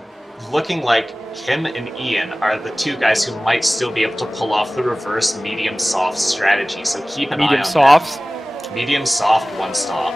looking like him and Ian are the two guys who might still be able to pull off the reverse medium soft strategy. So keep an Medium eye on softs. that. Medium soft one stop.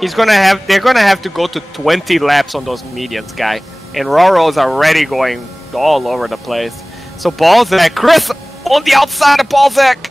He's gonna have. They're gonna have to go to 20 laps on those medians, guy. And Roro's already going all over the place. So Balzac, Chris on the outside of Balzac.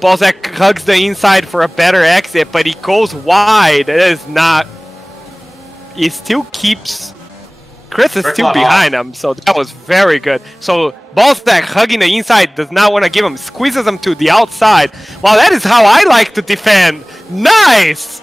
Balzac hugs the inside for a better exit, but he goes wide. It is not. He still keeps. Chris is still behind him, so that was very good. So Balzac hugging the inside does not want to give him, squeezes him to the outside. Wow, that is how I like to defend. Nice.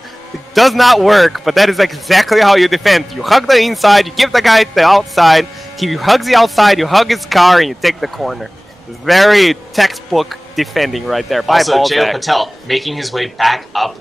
Does not work, but that is exactly how you defend. You hug the inside, you give the guy the outside. He hugs the outside, you hug his car, and you take the corner. Very textbook defending right there by Also, J.O. Patel making his way back up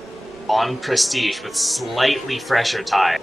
on Prestige with slightly fresher tires.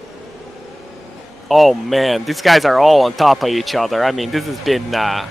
Oh man, these guys are all on top of each other. I mean, this has been uh,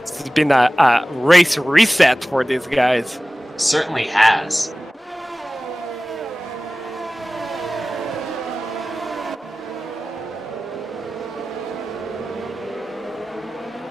this has been a, a race reset for these guys. Certainly has.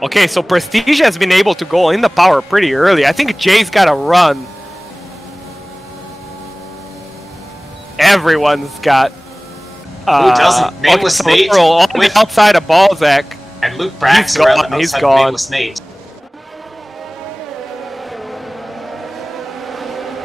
Okay, so Prestige has been able to go in the power pretty early. I think Jay's got to run. Everyone's got. Uh, doesn't? Nameless okay, Nate Earl on the outside of Balzac. And Luke Bracks He's around gone, the he's outside gone. of Nameless Nate.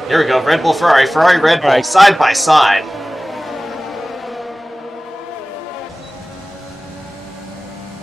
Here we go, Red Bull Ferrari, Ferrari Red Bull, Alright. side by side.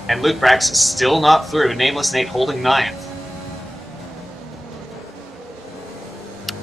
And Luke Bracks still not through, Nameless Nate holding ninth.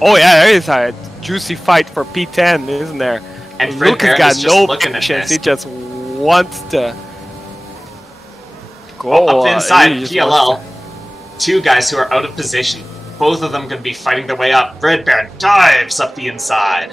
Oh yeah, there is a juicy fight for P10, isn't there? And Fred Luke has got no looking at patience. this. He just wants to go Oh, up uh, inside, just PLL. Two guys who are out of position. Both of them going to be fighting their way up. Red Baron dives up the inside.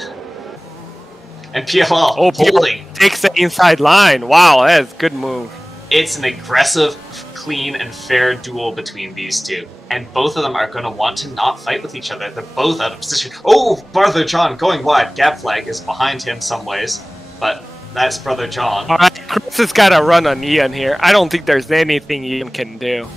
And PLL Oh, holding. takes the inside line. Wow, that is good move. It's an aggressive, clean, and fair duel between these two. And both of them are going to want to not fight with each other. They're both out of position. Oh, Brother John going wide. Gap flag is behind him some ways. But that's Brother John. All right, Chris has got to run on Ian here. I don't think there's anything Ian can do.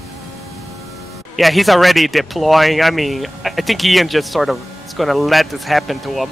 Yeah, he's already deploying. I mean, I think Ian just sort of is going to let this happen to him.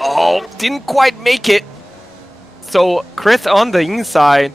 Oh, didn't quite make it. So Chris on the inside.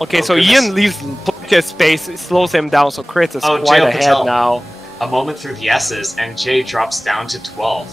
Okay, Oh, so goodness. Ian leaves plenty of space, it slows him down. So Chris is Oh, quite ahead now. A moment through the S's, and Jay drops down to 12.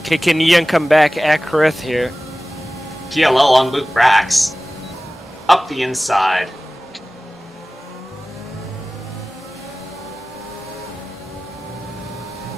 Okay, can Ian come back at Chris here? PLL on Luke Bracks. Up the inside.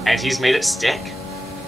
And he's made it stick.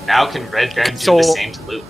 Now can Red Baron do So- the same to Luke?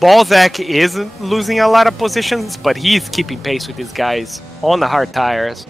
Balzac is losing a lot of positions, but he's keeping pace with these guys on the hard tires.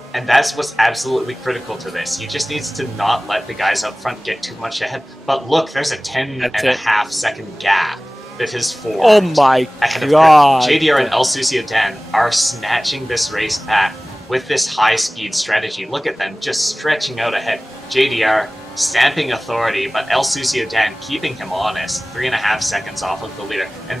And that's what's absolutely critical to this. He just needs to not let the guys up front get too much ahead. But look, there's a 10 That's and a half second gap that has formed. Oh my ahead god! Chris. JDR and El Sucio Dan are snatching this race back with this high speed strategy. Look at them just stretching out ahead. JDR stamping authority, but El Sucio Dan keeping him honest. Three and a half seconds off of the leader. And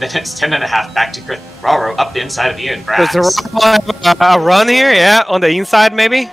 then it's ten and a half back to Chris. Roro up the inside of Ian Does the Bracks. Have a, a run here? Yeah, on the inside maybe.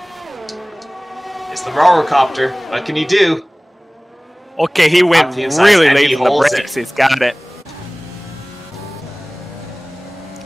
It's the Roro copter. What can he do? Okay, he went Up the inside, really late in the brakes. He's got it.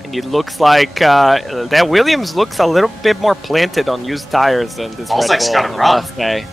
And it looks like uh, that Williams looks a little bit more planted on used tires than this Red Balzac's Bull. gotta I run.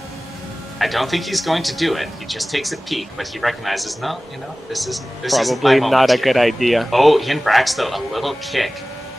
Must say. I don't think he's going to do it. He just takes a peek, but he recognizes, no, you know, this isn't this isn't my Probably not a here." good idea. Oh, Ian Bracks though, a little kick,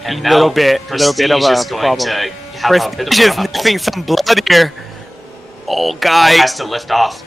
and A now little bit- little bit of a is going problem. to have a bit Prestige of is a run-up. some blood here. Oh, Oh, guy. has to lift off.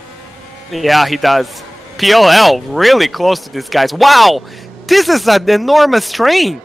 Yeah, he does. PLL really close to these guys. Wow, this is an enormous strain.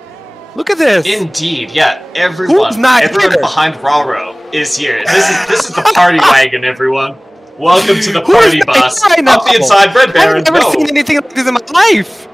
Look at this. Indeed, yeah. Everyone, Who's not everyone here? behind Roro is here. This is this is the party wagon, everyone. Welcome to the party bus. Up the inside, Red Baron. I've never no. seen anything like this in my life.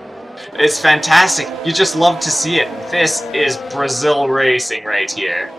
It's fantastic. You just love to see it. This is Brazil racing right here.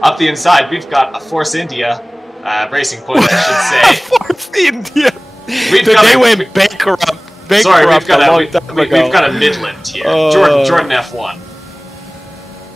Up the inside, we've got a Force India uh, racing point, I should say. Force India. We've they got a- went bankrupt. Bankrupt Sorry, we've got a a, we, time we, have got a Midland here. Uh, Jordan, Jordan F1.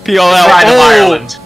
PLL. Pride of oh, Ireland.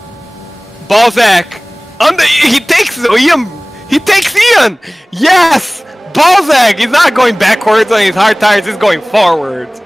Balzac. Under, he takes Ian. He takes Ian. Yes. Balzac. He's not going backwards on his hard tires. He's going forwards.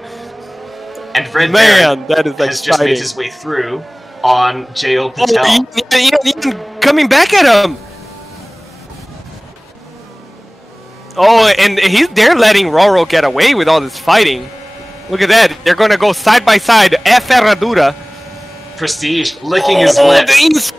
And Red Baron Man, that is has just made his way through on J.O. Oh, Patel. Ian, Ian, Ian coming back at him. Oh, and he's they're letting Roro get away with all this fighting. Look at that. They're gonna go side by side. F Herradura. Prestige licking his Oh, lips.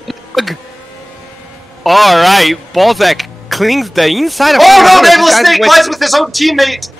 All right, Balzac clings the inside of. Oh no, Nameless Nate with- collides with his own teammate!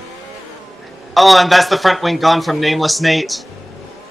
Oh, and that's the front wing gone from Nameless Nate.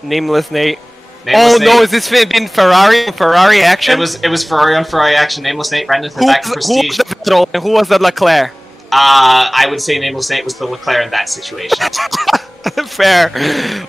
Nameless Nate. Nameless oh Nate. no, is this been Ferrari Ferrari action? It was it was Ferrari on Ferrari action. Nameless Nate ran into the who, back of was, who was Prestige. the Vettel and who was the Leclerc? Uh, I would say Nameless Nate was the Leclerc in that situation. Fair.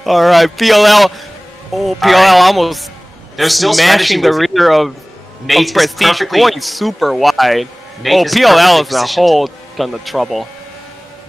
All right, PLL. Oh, PLL right. almost There's still smashing the rear of, Nate is Prestige, perfectly. going super wide. Nate oh, is PLL is a whole ton of trouble.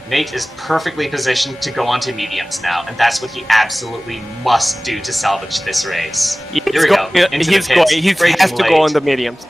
Nate is perfectly positioned to go onto mediums now, and that's what he absolutely must do to salvage this race. He's Here we go. Into he's the pits. going. He has to late. go on the mediums.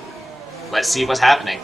Let's see what's happening.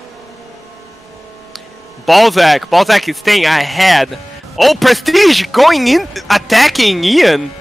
Balzac. Balzac is staying ahead. Oh, Prestige going in, attacking Ian.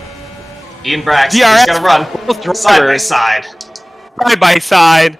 Ian Bracks, he's gonna run side by side. side by side.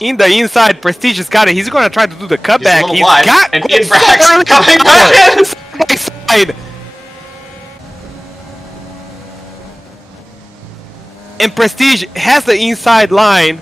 In the inside, Prestige has got it. He's going to try to do the cutback. little He's wide, got and early. coming back in. Side side. And Prestige has the inside line.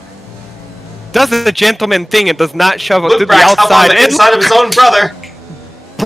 Does the gentleman thing and does not shove it to the Bracks up on outside. the inside of his own brother.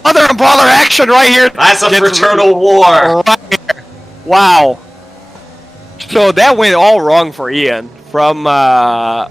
brother and brother action right here. That's a Gets- fraternal war. Right. Wow. So that went all wrong for Ian from uh,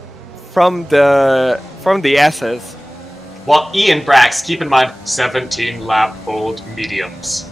from the from the S's. Well, Ian Bracks, keep in mind, 17 lap old mediums.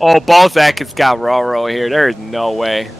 Oh, Balzac has got Roro here. There is no way.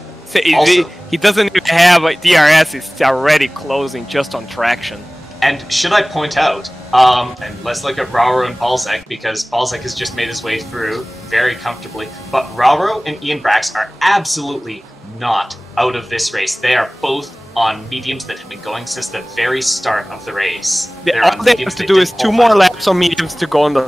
Also- he, he doesn't even have a DRS. It's already closing just on traction. And should I point out, um, and let's look at Roro and Balzac because Balzac has just made his way through very comfortably. But Roro and Ian Bracks are absolutely not out of this race. They are both on mediums that have been going since the very start of the race. The- They're all they have to do is two more laps on mediums to go on the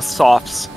softs.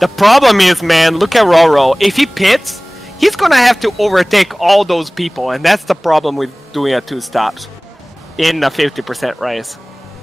The problem is, man, look at Roro. If he pits, he's gonna have to overtake all those people, and that's the problem with doing a two stops in a 50% race.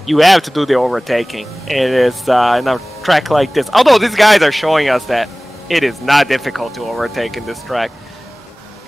You have to do the overtaking. It is uh, in a track like this. Although these guys are showing us that it is not difficult to overtake in this track.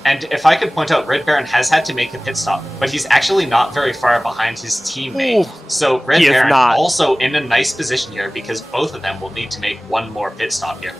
And if I could point out, Red Baron has had to make a pit stop, but he's actually not very far behind his teammate. Ooh. so Red Baron not. also in a nice position here because both of them will need to make one more pit stop here.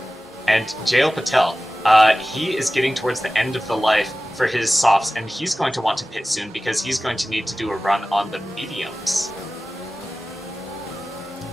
And J.O. Patel, uh, he is getting towards the end of the life for his softs, and he's going to want to pit soon because he's going to need to do a run on the mediums.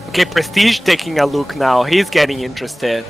Okay, Prestige taking a look now. He's getting interested.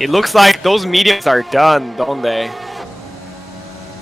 It looks like those mediums are done, don't they?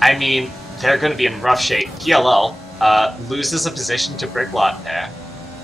I mean, they're going to be in rough shape. PLL uh, loses a position to Bricklot there.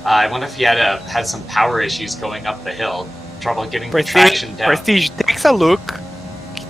Uh, I wonder if he had a, had some power issues going up the hill, trouble getting the Prestige, traction down. Prestige takes a look,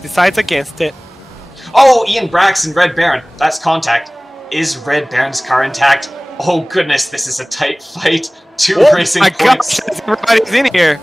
decides against it. Oh, Ian Bracks and Red Baron. That's contact. Is Red Baron's car intact? Oh goodness, this is a tight fight. Two Oh racing my points. gosh, everybody's in here.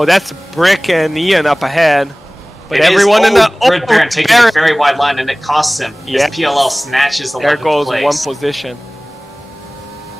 Oh, that's Brick and Ian up ahead. But It is- everyone in the oh, Red Baron taking Baron. a very wide line, and it costs him. Yeah. PLL snatches the There goes place. one position.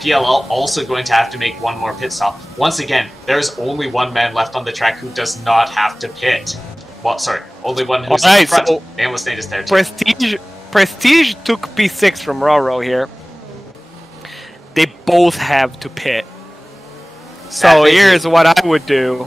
PLL also going to have to make one more pit stop. Once again, there's only one man left on the track who does not have to pit. Well, sorry, only one who's in front. so- and is there too. Prestige, Prestige took P6 from Roro here. They both have to pit. So here's what I would do.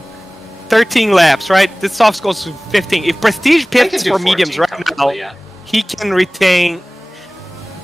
13 laps, right? This soft goes to 15. If Prestige pits for mediums 14 right now, yeah. he can retain.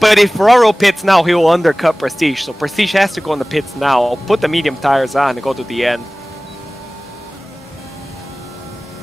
But if Roro pits now, he will undercut Prestige. So Prestige has to go in the pits now, put the medium tires on, and go to the end.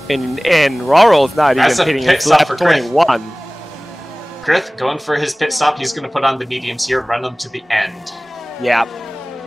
And and Roro's not That's even hitting pit his stop lap for Krith. 21. Krith going for his pit stop. He's going to put on the mediums here, run them to the end. Yeah.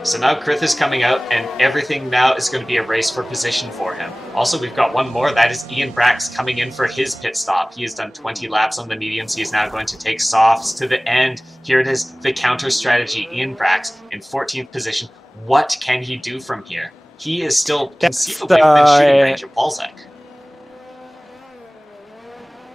So now Krith is coming out, and everything now is going to be a race for position for him. Also, we've got one more. That is Ian Bracks coming in for his pit stop. He has done 20 laps on the mediums. He is now going to take softs to the end. Here it is, the counter strategy. Ian Bracks in 14th position. What can he do from here? He is still That's conceivably the- within shooting range of Balzac.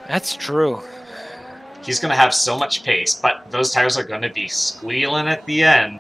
That's true. He's going to have so much pace, but those tires are going to be squealing at the end.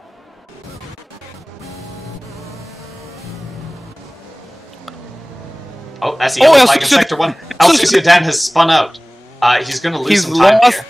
Oh, that's the Oh, yellow flag in Sector 1. El El Sucio- Sucio Dan has spun out. Uh, he's going to lose He's some time lost. here.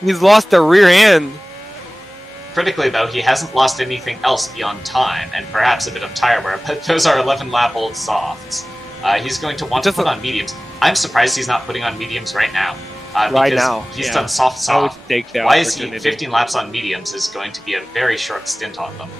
He's lost the rear end. Critically, though, he hasn't lost anything else beyond time, and perhaps a bit of tire wear, but those are 11 lap old softs. Uh, he's going to want to put on mediums. I'm surprised he's not putting on mediums right now. Uh, Right now, He's yeah. done soft soft. Why is he 15 laps on mediums is going to be a very short stint on them.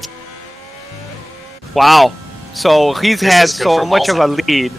Wow. So he's This had so much of a lead.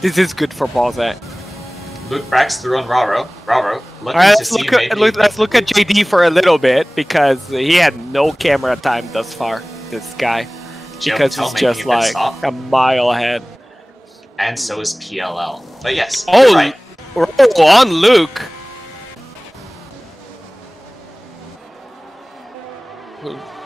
This is good for Balzac. Eh? Luke Bracks threw on Roro. Roro All right, let's look, at, maybe. let's look at JD for a little bit because he had no camera time thus far. This guy, Joe because he's just like a mile ahead. and so is PLL. But yes, Oh, right. Oh, on Luke.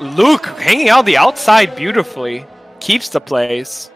Luke hanging out the outside beautifully keeps the place.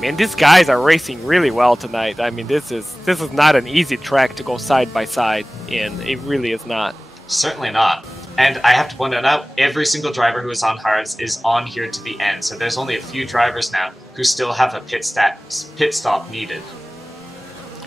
Man, these guys are racing really well tonight. I mean, this is this is not an easy track to go side by side in. It really is not. Certainly not. And I have to point it out, every single driver who is on hards is on here to the end. So there's only a few drivers now who still have a pit stat pit stop needed.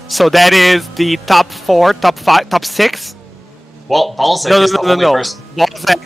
So that is the top four, top five, top six. Well, Balzac No, no, is the no, no, only no. person. Balzac.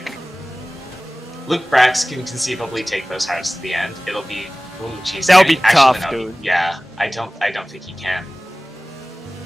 Luke Bracks can conceivably take those hards to the end. It'll be ooh, jeez. That'll be actually, tough, no, dude. Yeah, I don't I don't think he can.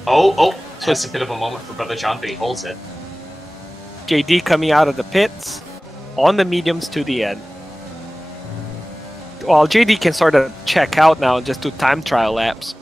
Oh, oh, that's a bit of a moment for Brother John, but he holds it. JD coming out of the pits on the mediums to the end. Well, JD can sort of check out now and just do time trial laps.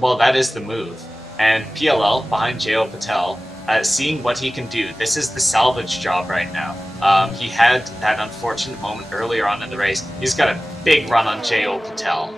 Well, that is the move. And PLL behind J.O. Patel, uh, seeing what he can do. This is the salvage job right now. Um, he had that unfortunate moment earlier on in the race. He's got a big run on J.O. Patel.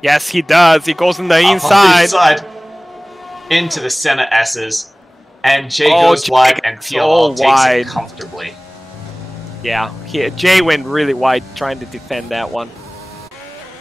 Yes, he does. He goes in the Up on the inside. inside, into the Senna S's, and Jay Oh, goes Jay wide, and so takes wide. it comfortably. Yeah, he, Jay went really wide trying to defend that one.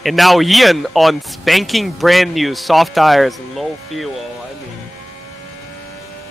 And now Ian on spanking brand new soft tires and low fuel.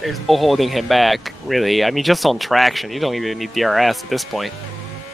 There's no holding him back, really. I mean, just on traction. You don't even need DRS at this point.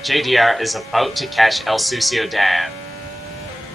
JDR is about to catch El Sucio Dan.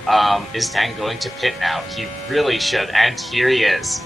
Um, is Dan going to pit now? He really should, and here he is.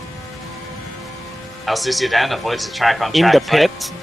El Sucio Dan avoids the track on track. In the fight. pit.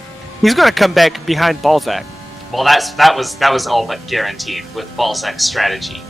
He's going to come back behind Balzac. Well, that's that was that was all but guaranteed with Balzac's strategy.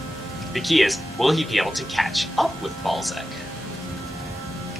The key is, will he be able to catch up with Balzac?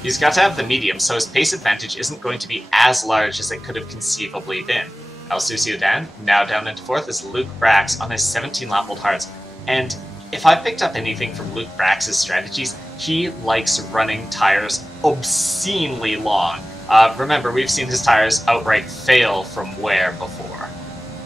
He's got to have the medium, so his pace advantage isn't going to be as large as it could have conceivably been. El Sucio Dan, now down into fourth, is Luke Bracks on his 17 lap old hards. And if I picked up anything from Luke Bracks's strategies, he likes running tires obscenely long. Uh, remember, we've seen his tires outright fail from wear before.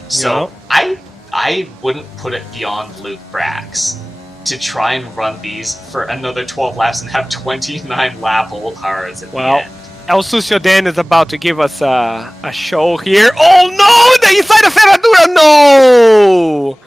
So Yeah. I I wouldn't put it beyond Luke Bracks. To try and run these for another 12 laps and have 29 lap old hards at Well, the end. El Sucio Dan is about to give us a, a show here. Oh no! The inside of Ferradura! No!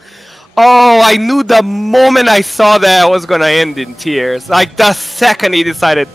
Oh, I knew the moment I saw that I was gonna end in tears. Like the second he decided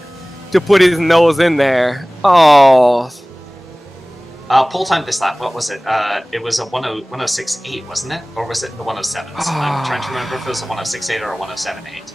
to put his nose in there. Oh, Uh, pull time this lap, what was it? Uh, it was a 10, 106.8, wasn't it? Or was it the 107s? I'm trying to remember if it was a 106.8 or a 107.8.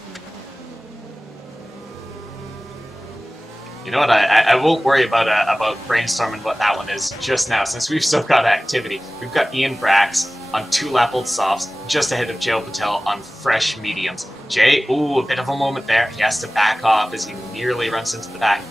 You know what? I, I, I won't worry about uh, about brainstorming what that one is just now, since we've still got activity. We've got Ian Bracks on two lap old softs, just ahead of J.O. Patel on fresh mediums. Jay, ooh, a bit of a moment there. He has to back off as he nearly runs into the back.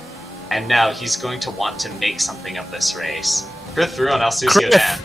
And now he's going to want to make something of this race. Chris through on El Sucio Chris. Dan.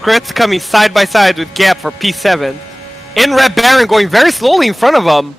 Chris coming side by side with Gap for P7. And Red Baron going very slowly in front of him.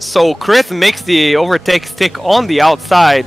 So Chris makes the overtake stick on the outside.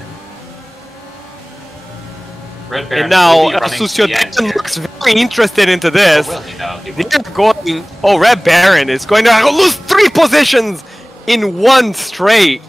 Red Baron and now Sucio the end Dan here. looks very interested into Oh, this. will he? No, he won't. They're going. Oh, Red Baron is going to lose three positions in one straight.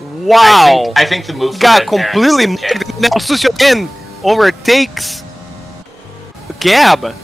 I Wow. think, I think the move got completely mugged. Now Sucio Dan overtakes Gab.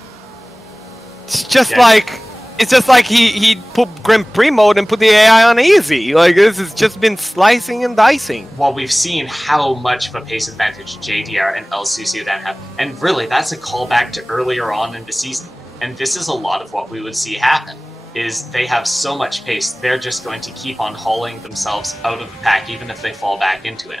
It's just Yeah. like it's just like he he put Grand Prix mode and put the AI on easy. Like this has just been slicing and dicing. Well, we've seen how much of a pace advantage JDR and El Sucio Dan have, and really, that's a callback to earlier on in the season. And this is a lot of what we would see happen. Is they have so much pace, they're just going to keep on hauling themselves out of the pack, even if they fall back into it.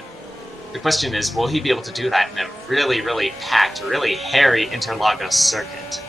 The question is, will he be able to do that in a really, really packed, really hairy Interlagos circuit?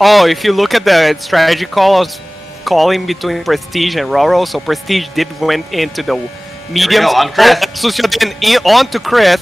Oh, if you look at the strategy call, I was calling between Prestige and Roro. So Prestige did went into the mediums. go, on Chris. Oh, Sucio then in, on to Chris.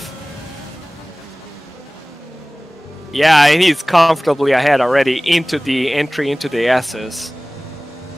Yeah, and he's comfortably ahead already into the entry into the S's.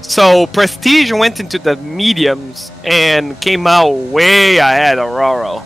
So Prestige went into the mediums and came out way ahead of Roro.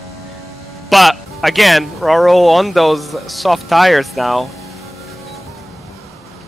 But again, Roro on those soft tires now.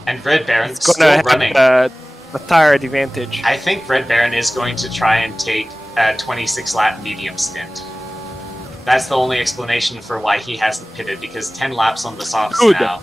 And Red Baron's still have running. a, a tire advantage. I think Red Baron is going to try and take a 26 lap medium stint. That's the only explanation for why he hasn't pitted, because 10 laps on the softs Dude. now.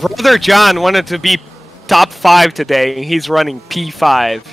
Brother John wanted to be top five today, and he's running P5.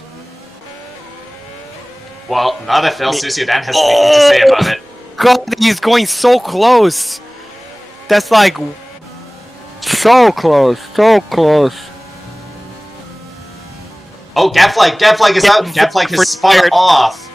Well, not if El Sucio Dan has anything to say about it. God, he's going so close. That's like so close, so close. Oh, Gabflag! Gabflag is out! Gap- Gabflag has for spun off!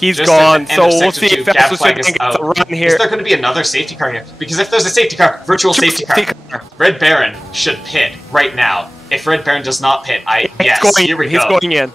He's Just gone. at So of we'll see if El Gap flag Sucio is gets out. a run Is here. there going to be another safety car here? Because if there's a safety car, virtual safety car, Red Baron should pit right now. If Red Baron does not pit, I He's yes, going. here we he's go. going in.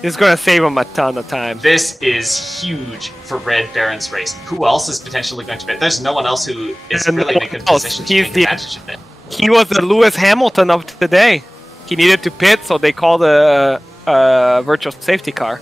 He's gonna save him a ton of time. This is huge for Red Baron's race. Who else is potentially going to pit? There's no one else who is And really in a good else. position to He's take the- advantage of it. He was the Lewis Hamilton of today. He needed to pit, so they called a, a virtual safety car.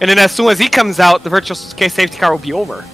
And then as soon as he comes out, the virtual safety car will be over.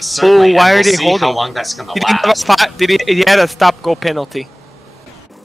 Certainly, and why are we'll they see how holding? long that's going to He, didn't have a last. he, he had a stop go penalty.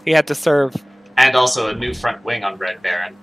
He had to serve. And also a new front wing on Red Baron.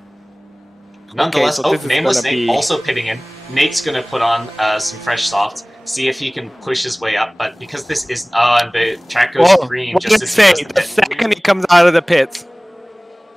Nonetheless, so oh, Nameless gonna Nate be- also pitting in. Nate's going to put on uh, some fresh soft, see if he can push his way up, but because this is... Oh, and the track goes Whoa, green what just did say? The second he comes out of the pits,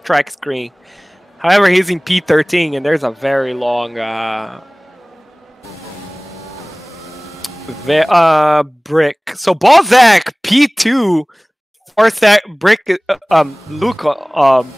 track screen. However, he's in P13, and there's a very long uh, ve- uh, brick. So Balzac P2, four sec brick. uh, Um, Luke um,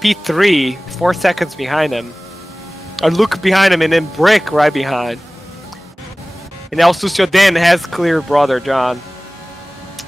P3, four seconds behind him. Or Luke behind him, and then Brick right behind. And El Sucio Dan has clear brother John.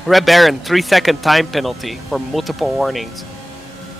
Red Baron, three second time penalty for multiple warnings.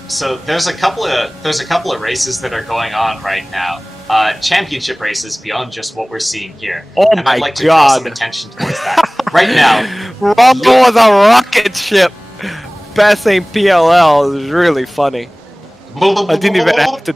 So there's a couple of there's a couple of races that are going on right now. Uh, championship races beyond just what we're seeing here. Oh and my I'd like to draw some god. attention towards that. right now, Rumble was a rocket ship passing PLL. is really funny. I didn't even have to.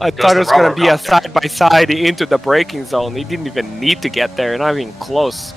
I Goes thought it was gonna be a side by side into the braking zone. He didn't even need to get there, not even close.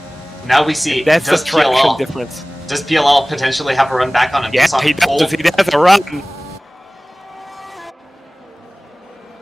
Now we see That's the traction PLL difference. Does PLL potentially have a run back on him? Yeah, he does. He has a run.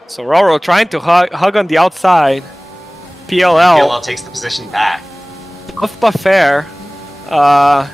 So Roro trying to hug, hug on the outside. PLL, PLL takes the position back. tough but fair. Uh,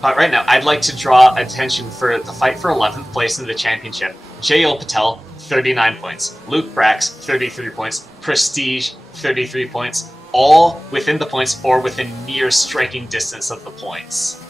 But right now, I'd like to draw attention for the fight for 11th place in the championship. J.O. Patel, 39 points. Luke Bracks, 33 points. Prestige, 33 points. All within the points or within near striking distance of the points.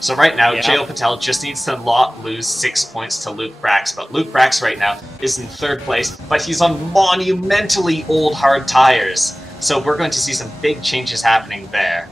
So right now, Yeah. J.O. Patel just needs to not lose six points to Luke Bracks. But Luke Bracks right now is in third place, but he's on monumentally old hard tires. So we're going to see some big changes happening there.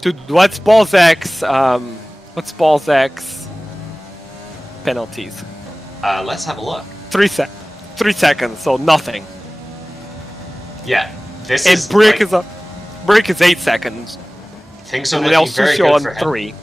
Dude, what's Balzac's um what's Balzac's penalties? Uh, let's have a look. Three sec three seconds, so nothing. Yeah, this And is Brick like, is a Brick is eight seconds. Things are And El very Sucio good on three.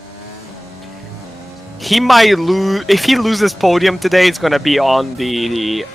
He might lose if he loses podium today. It's gonna be on the the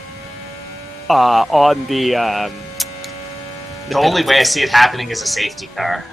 uh on the um. The only way I see it happening is a safety car,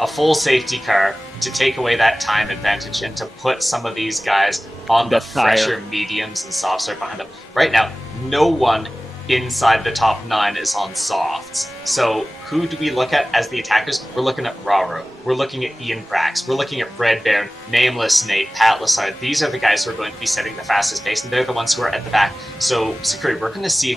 a full safety car to take away that time advantage and to put some of these guys on the The fresher mediums and softs are behind them. Right now, no one inside the top nine is on softs. So who do we look at as the attackers? We're looking at Roro. We're looking at Ian Bracks. We're looking at Red Baron, Nameless Nate, Pat Lassard. These are the guys who are going to be setting the fastest pace, and they're the ones who are at the back. So, Security, we're going to see a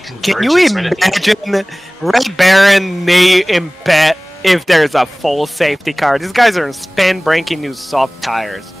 convergence Can you right imagine Red Baron, Nate, and Pat if there's a full safety car? These guys are in spin breaking new soft tires.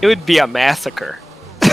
It would be a massacre.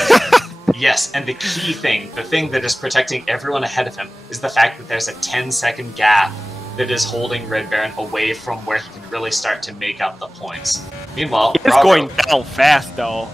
Yes, and the key thing, the thing that is protecting everyone ahead of him, is the fact that there's a 10 second gap that is holding Red Baron away from where he can really start to make up the points. Meanwhile, It's going down fast though.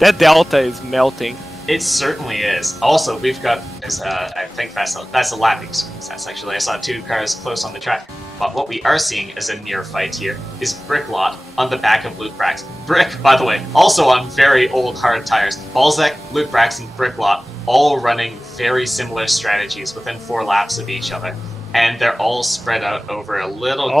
That delta is melting. it certainly is. Also, we've got, is, uh, I think that's a, that's a lapping success actually. I saw two cars close on the track. But what we are seeing as a near fight here is Bricklot on the back of Luke Bracks. Brick, by the way, also on very old hard tires. Balzac, Luke Bracks, and Bricklot all running very similar strategies within four laps of each other. And they're all spread out over a little Oh,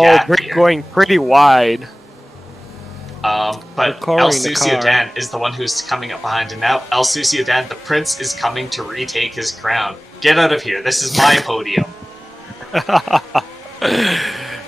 gap Brick here. going pretty wide. Um, but Recalling El the Sucio. Dan is the one who's coming up behind, and now El Sucio Dan, the prince, is coming to retake his crown. Get out of here! This is my podium.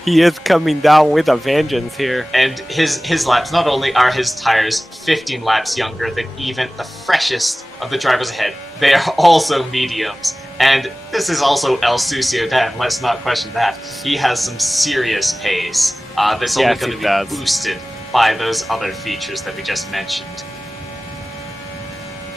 he is coming down with a vengeance here. And his his laps not only are his tires 15 laps younger than even the freshest of the drivers ahead, they are also mediums. And this is also El Sucio Dan. Let's not question that. He has some serious pace. Uh, that's only Yes, going to be boosted by those other features that we just mentioned.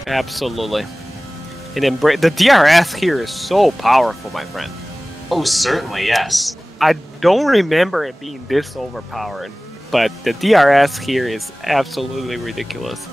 Absolutely. And then the DRS here is so powerful, my friend. Oh, certainly, yes. I don't remember it being this overpowered, but the DRS here is absolutely ridiculous.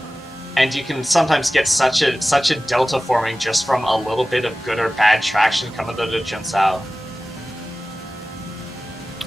and you can sometimes get such a such a delta forming just from a little bit of good or bad traction coming out of Junção.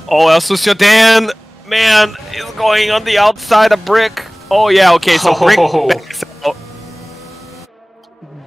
Oh, El Sucio Dan, man, is going on the outside of Brick. Oh yeah, okay, so Brick Oh. backs out.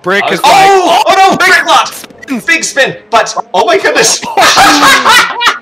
Brick is was- like, oh, oh no, big lot, big spin, but oh my goodness,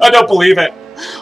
I don't believe it.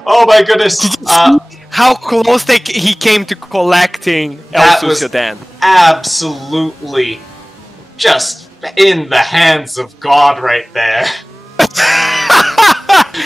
Oh my goodness, uh, how close they, he came to collecting El Sucio Dan. absolutely just in the hands of God right there.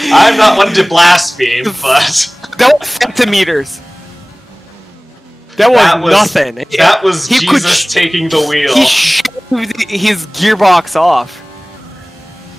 I'm not one to blaspheme, but That was centimeters. That was, that was nothing. That was He could Jesus sh- taking the wheel. He shoved his gearbox off.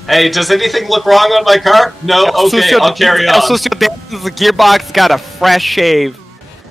Hey, does anything look wrong on my car? No? Okay, I'll carry El on. Dan's gearbox got a fresh shave.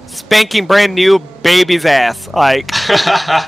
Spanking brand new baby's ass. Like,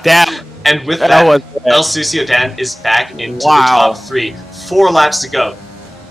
that, and with that, that, was. El Sucio Dan is back into Wow. the top three. Four laps to go.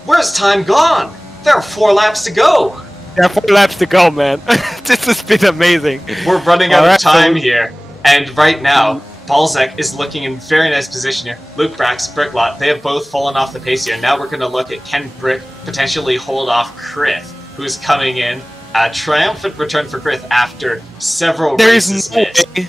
Where's time gone? There are four laps to go. There are four laps to go, man. this has been amazing. We're running out right, of time so- here. And right now, Balzac is looking in very nice position here. Luke Bracks, Bricklot, they have both fallen off the pace here. Now we're going to look at can Brick potentially hold off Krith, who's coming in. A triumphant return for Krith after several There races is no.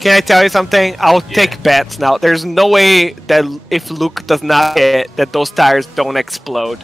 Can I tell you something? I'll Yeah. take bets now. There's no way that if Luke does not hit, that those tires don't explode.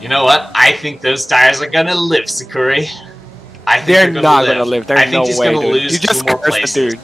You know what? I think those tires are gonna live, Sakuri. I think They're, gonna not gonna live. There's I think no he's way, gonna dude. lose You just two more places. dude.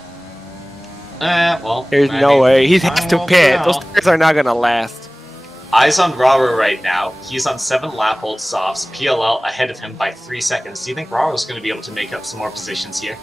Eh, well, There's I no mean, way. He has to pit. Those tires are not gonna last. Eyes on Roro right now. He's on seven lap old softs. PLL ahead of him by three seconds. Do you think Roro's going to be able to make up some more positions here?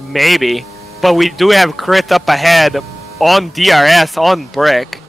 Maybe. But we do have Krith up ahead on DRS on Brick.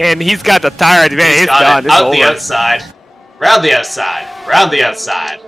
And he's got the tire advantage. He's got done. it. It's Out the outside. Round the outside. Round the outside.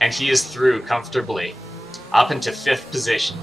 And he is through comfortably. Up into fifth position.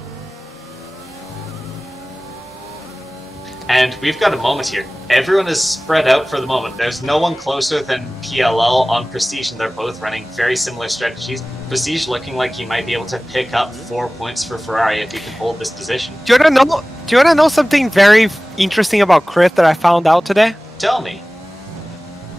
And we've got a moment here. Everyone is spread out for the moment. There's no one closer than PLL on Prestige, and they're both running very similar strategies. Prestige looking like he might be able to pick up four points for Ferrari if he can hold this position. Do you wanna know? Do you wanna know something very interesting about Krith that I found out today? Tell me.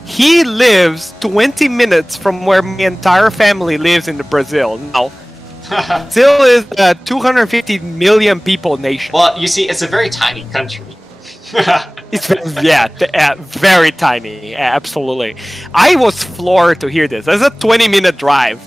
He lives 20 minutes from where my entire family lives in Brazil. Now, Brazil is a 250 million people nation. well, you see, it's a very tiny country. It's yeah, uh, very tiny. Absolutely. I was floored to hear this. It's a 20 minute drive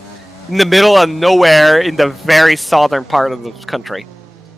in the middle of nowhere in the very southern part of the country.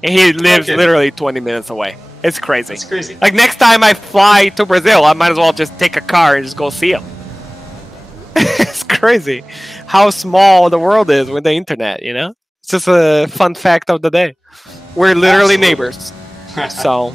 And he lives Okay. literally 20 minutes away. It's crazy. It's crazy. Like next time I fly to Brazil, I might as well just take a car and just go see him. it's crazy how small the world is with the internet, you know? It's just a fun fact of the day. We're literally Absolutely. neighbors. So,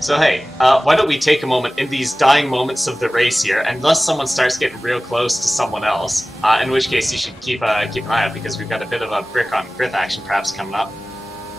So hey, uh, why don't we take a moment in these dying moments of the race here, unless someone starts getting real close to someone else, uh, in which case you should keep uh, keep an eye out because we've got a bit of a brick on Krith action perhaps coming up.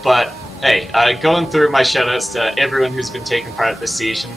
But hey, uh, going through my shoutouts to everyone who's been taking part of this season.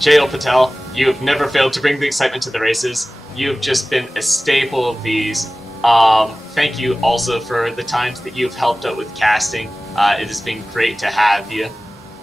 J.O. Patel, you have never failed to bring the excitement to the races. You've just been a staple of these. Um, thank you also for the times that you've helped out with casting. Uh, it has been great to have you.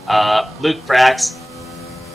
Uh, Luke Bracks,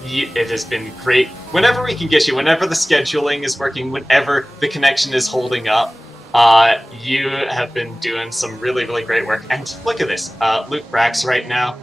y- it has been great. Whenever we can get you, whenever the scheduling is working, whenever the connection is holding up, uh, you have been doing some really, really great work. And look at this, uh, Luke Bracks right now,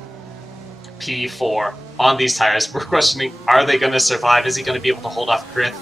P4 on these tires. We're questioning: Are they going to survive? Is he going to be able to hold off Krith?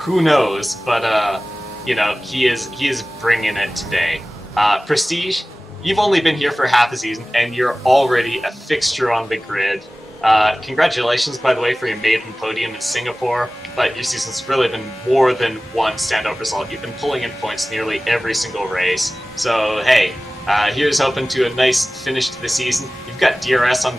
Who knows? But uh, you know, he is he is bringing it today. Uh, Prestige, you've only been here for half a season, and you're already a fixture on the grid. Uh, congratulations, by the way, for your maiden podium in Singapore. But your season's really been more than one standout result. You've been pulling in points nearly every single race. So hey, uh, here's hoping to a nice finish to the season. You've got DRS on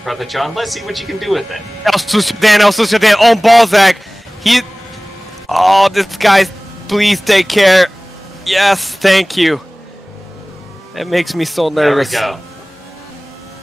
Brother John. Let's see what you can do with it. El Sudan, El Sudan on Balzac. He. Oh, this guy. Please take care. Yes, thank you. That makes me so nervous. There we go.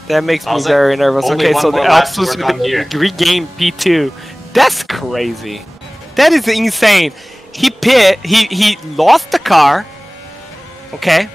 That makes me very nervous. okay, so the more El lap to work on Sudan here. regained P2. That's crazy. That is insane. He pit. He he lost the car. Okay,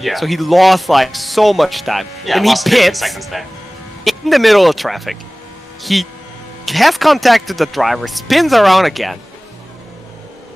Yeah. so he lost like so much time, yeah, and he lost 15 pits. seconds there. in the middle of traffic. He has contact with the driver, spins around again,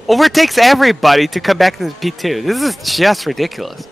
overtakes everybody to come back to the P2. This is just ridiculous.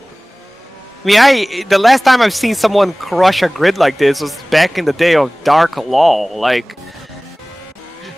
I mean, I the last time I've seen someone crush a grid like this was back in the day of Dark Law. Like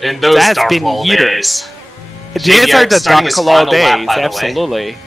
In those That's dark been wall years. days. these are the Dark Law lap, days. way. Absolutely.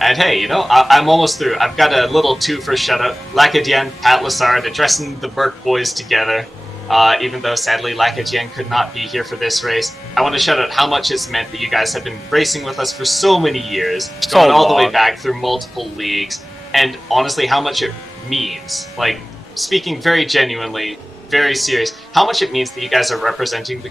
And hey, you know, I- I'm almost through. I've got a little two for shout out. Lacadian, Pat Lassard, addressing the Burke boys together. Uh, even though sadly Lacadian could not be here for this race, I want to shout out how much it's meant that you guys have been racing with us for so many years, So going all the way back through multiple leagues, and honestly, how much it means. Like, speaking very genuinely, very serious, how much it means that you guys are representing the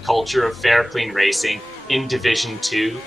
culture of fair, clean racing in Division 2.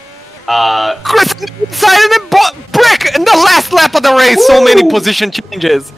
Uh, Chris inside and then Brick in the last lap of the race. So many position changes.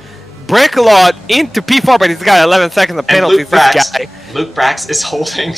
Lot into P4, but he's got 11 seconds of penalties. Luke This Bracks, guy. Luke Bracks is holding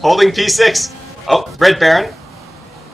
holding P6. Oh, Red Baron.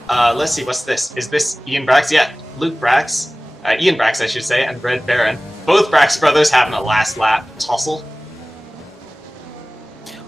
Uh, let's see, what's this? Is this Ian Bracks? Yeah, Luke Bracks, uh, Ian Bracks, I should say, and Red Baron. Both Bracks brothers having a last lap tussle.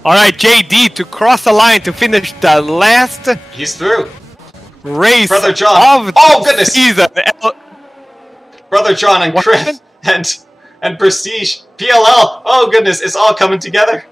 All right, JD to cross the line to finish the last He's through. race Brother John. of Oh, the goodness. season. Brother John and What Chris and and Prestige PLL. Oh goodness, it's all coming together.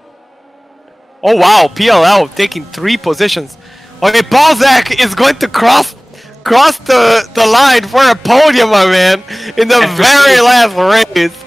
Oh wow, PLL taking three positions. Okay, Balzac is going to cross cross the, the line for a podium, my man, in the And very Prestige- last race.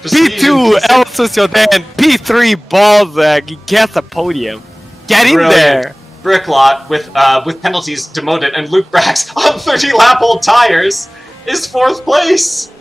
Prestige P2 and El Sociedad, P3 Balzac. He gets a podium. Get in Brilliant. there. Bricklot with uh, with penalties demoted, and Luke Bracks on 30 lap old tires is fourth place.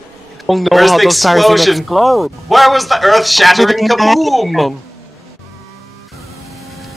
Don't know Where's how the those tires explosion? explode. Where was the earth shattering kaboom?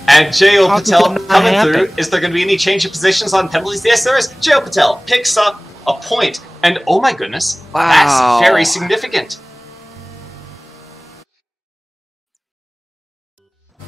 And J.O. How Patel coming happen? through. Is there going to be any change of positions on penalties? Yes, there is. J.O. Patel picks up a point, and oh my goodness, Wow. that's very significant.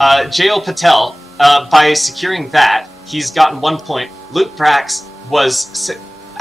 Uh, J.O. Patel, uh, by securing that, he's gotten one point. Luke Bracks was.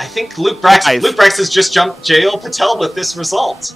I think Luke Bracks. Guys. Luke Bracks has just jumped J.O. Patel with this result.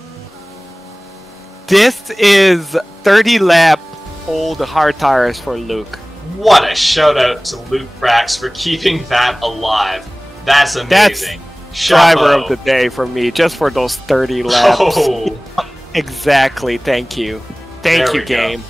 This is 30 lap old hard tires for Luke. What a shout out to Luke Bracks for keeping that alive. That's That's amazing. Driver of the day for me, just for those 30 laps. Oh, Exactly. Thank you. Thank There you, we go. game.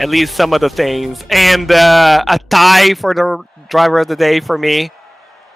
At least some of the things. And uh, a tie for the driver of the day for me.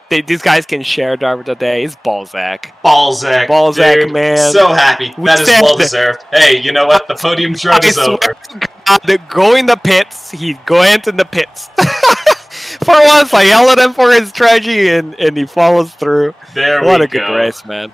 They, these guys can share driver of the day. It's Balzac. Balzac. Balzac, dude. man. So happy. We that is well deserved. Hey, you know what? The podium I is over. to God, go in the pits. He went in the pits. for once, I yell at him for his strategy, and, and he follows through. There what we a good race, man.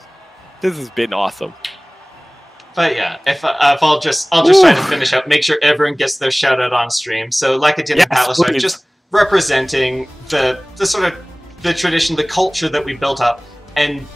This has been awesome. But yeah, if, uh, if I'll just I'll just try to finish up, make sure everyone gets their shout out on stream. So like I did in Yes, Palace, I'm just representing the the sort of the tradition, the culture that we built up, and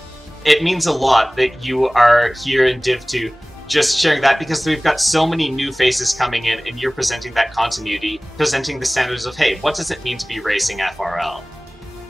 it means a lot that you are here in Div 2 just sharing that because we've got so many new faces coming in and you're presenting that continuity, presenting the standards of hey, what does it mean to be racing FRL?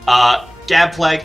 Uh Gabflag,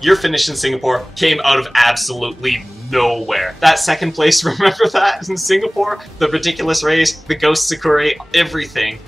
your finish in Singapore came out of absolutely nowhere. That second place, remember that in Singapore? The ridiculous race, the Ghost Sakura, everything.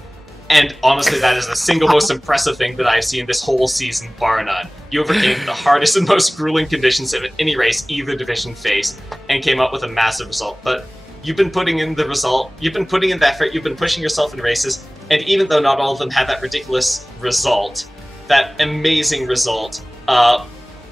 And honestly, that is the single most impressive thing that I've seen this whole season, bar none. You overcame the hardest and most grueling conditions of any race either division faced, and came up with a massive result. But you've been putting in the result, you've been putting in the effort, you've been pushing yourself in races, and even though not all of them had that ridiculous result, that amazing result, uh,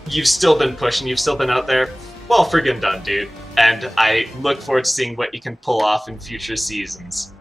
you've still been pushing, you've still been out there. Well, friggin' done, dude. And I look forward to seeing what you can pull off in future seasons.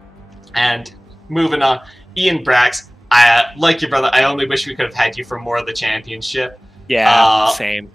And moving on, Ian Bracks, I, uh, like your brother, I only wish we could have had you for more of the championship. Yeah, Uh, same.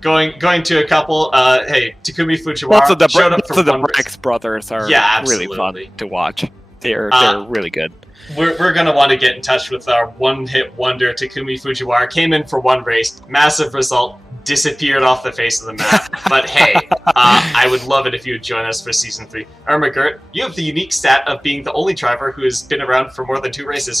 Going going to a couple, uh, hey, Takumi Fujiwara Also, the, showed up for the. Bracks brothers are Yeah, really fun to watch. They're Uh, they're really good. we're, we're going to want to get in touch with our one hit wonder, Takumi Fujiwara. Came in for one race, massive result, disappeared off the face of the map. but hey, uh, I would love it if you would join us for season three. Irma Gert, you have the unique stat of being the only driver who has been around for more than two races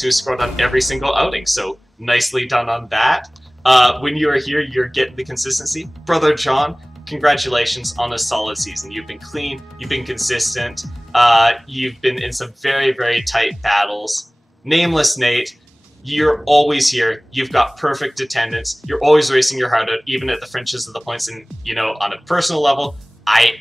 who's scored on every single outing. So nicely done on that. Uh, when you are here, you're getting the consistency. Brother John, congratulations on a solid season. You've been clean, you've been consistent, uh, you've been in some very, very tight battles. Nameless Nate, you're always here. You've got perfect attendance. You're always racing your heart out, even at the fringes of the points. And, you know, on a personal level, I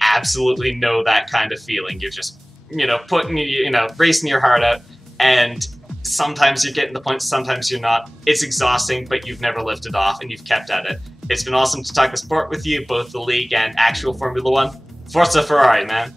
absolutely know that kind of feeling. You're just, you know, putting, you know, racing your heart out. And sometimes you're getting the points, sometimes you're not. It's exhausting, but you've never lifted off and you've kept at it. It's been awesome to talk the sport with you, both the league and actual Formula One. Forza Ferrari, man.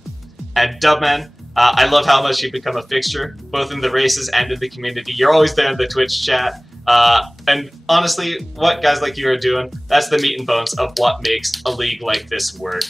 And Dubman, uh, I love how much you've become a fixture, both in the races and in the community. You're always there in the Twitch chat. Uh, and honestly, what guys like you are doing, that's the meat and bones of what makes a league like this work.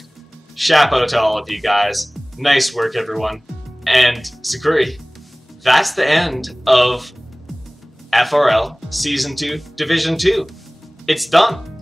Chapeau to all of you guys. Nice work, everyone. And Sakuri, that's the end of FRL Season 2, Division 2. It's done.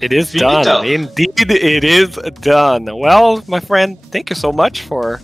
It is Finito. done. Indeed, it is done. Well, my friend, thank you so much for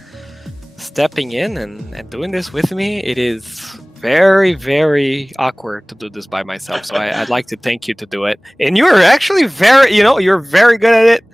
stepping in and, and doing this with me. It is very, very awkward to do this by myself. So I, I'd like to thank you to do it. And you're actually very, you know, you're very good at it.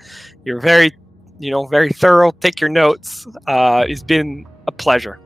You're very, you know, very thorough. Take your notes. Uh, it's been a pleasure.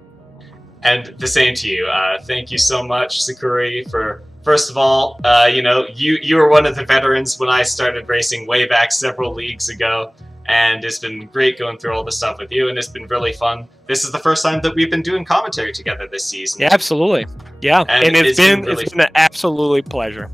And the same to you. Uh, thank you so much, Sakuri, for first of all, uh, you know, you you were one of the veterans when I started racing way back several leagues ago, and it's been great going through all this stuff with you, and it's been really fun. This is the first time that we've been doing commentary together this season. Yeah, absolutely. Yeah, And and, it's it's been been really it's been an absolutely pleasure.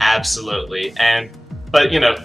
Absolutely. And but you know,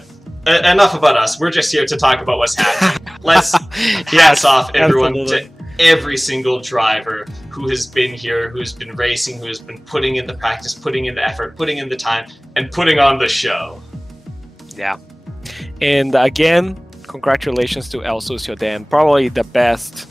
enough about us. We're just here to talk about what's happening. Let's hats Yes, off everyone absolutely. to every single driver who has been here, who's been racing, who has been putting in the practice, putting in the effort, putting in the time, and putting on the show. Yeah. And again, congratulations to El Sucio Dan, probably the best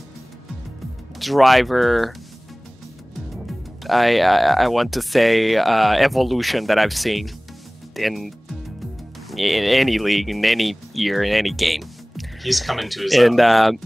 driver. I I, I want to say uh, evolution that I've seen in in any league, in any year, in any game. He's coming to his and own. um,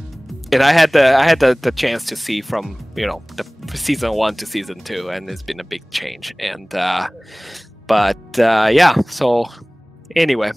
and I had the I had the, the chance to see from you know the season one to season two, and it's been a big change. And uh, but uh, yeah, so anyway,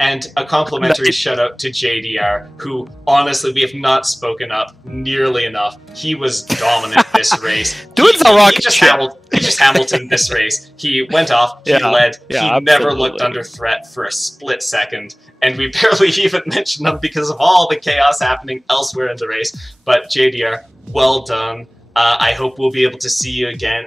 And a complimentary shout out to JDR, who honestly we have not spoken up nearly enough. He was dominant this race. Dude's a rocket he just. Hamil- he just Hamilton this race. He went off. He Yeah, led. yeah, he never looked under threat for a split second, and we barely even mentioned him because of all the chaos happening elsewhere in the race. But JDR, well done. Uh, I hope we'll be able to see you again,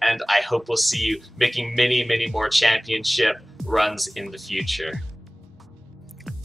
and I hope we'll see you making many, many more championship runs in the future.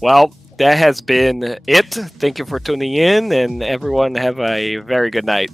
Well, that has been it. Thank you for tuning in, and everyone have a very good night.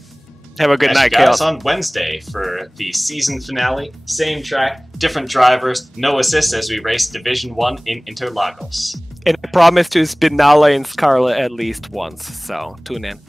Have a good night, guys on Wednesday for the season finale. Same track, different drivers, no assists as we race Division One in Interlagos. And I promise to Spinala and Scarlet at least once. So tune in.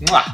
Mwah.